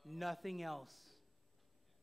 Nothing else.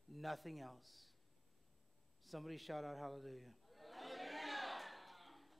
Nothing else. Somebody shout out hallelujah.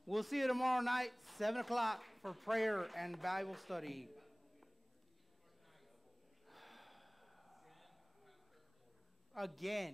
We'll see you tomorrow night, 7 o'clock, for prayer and Bible study. Again.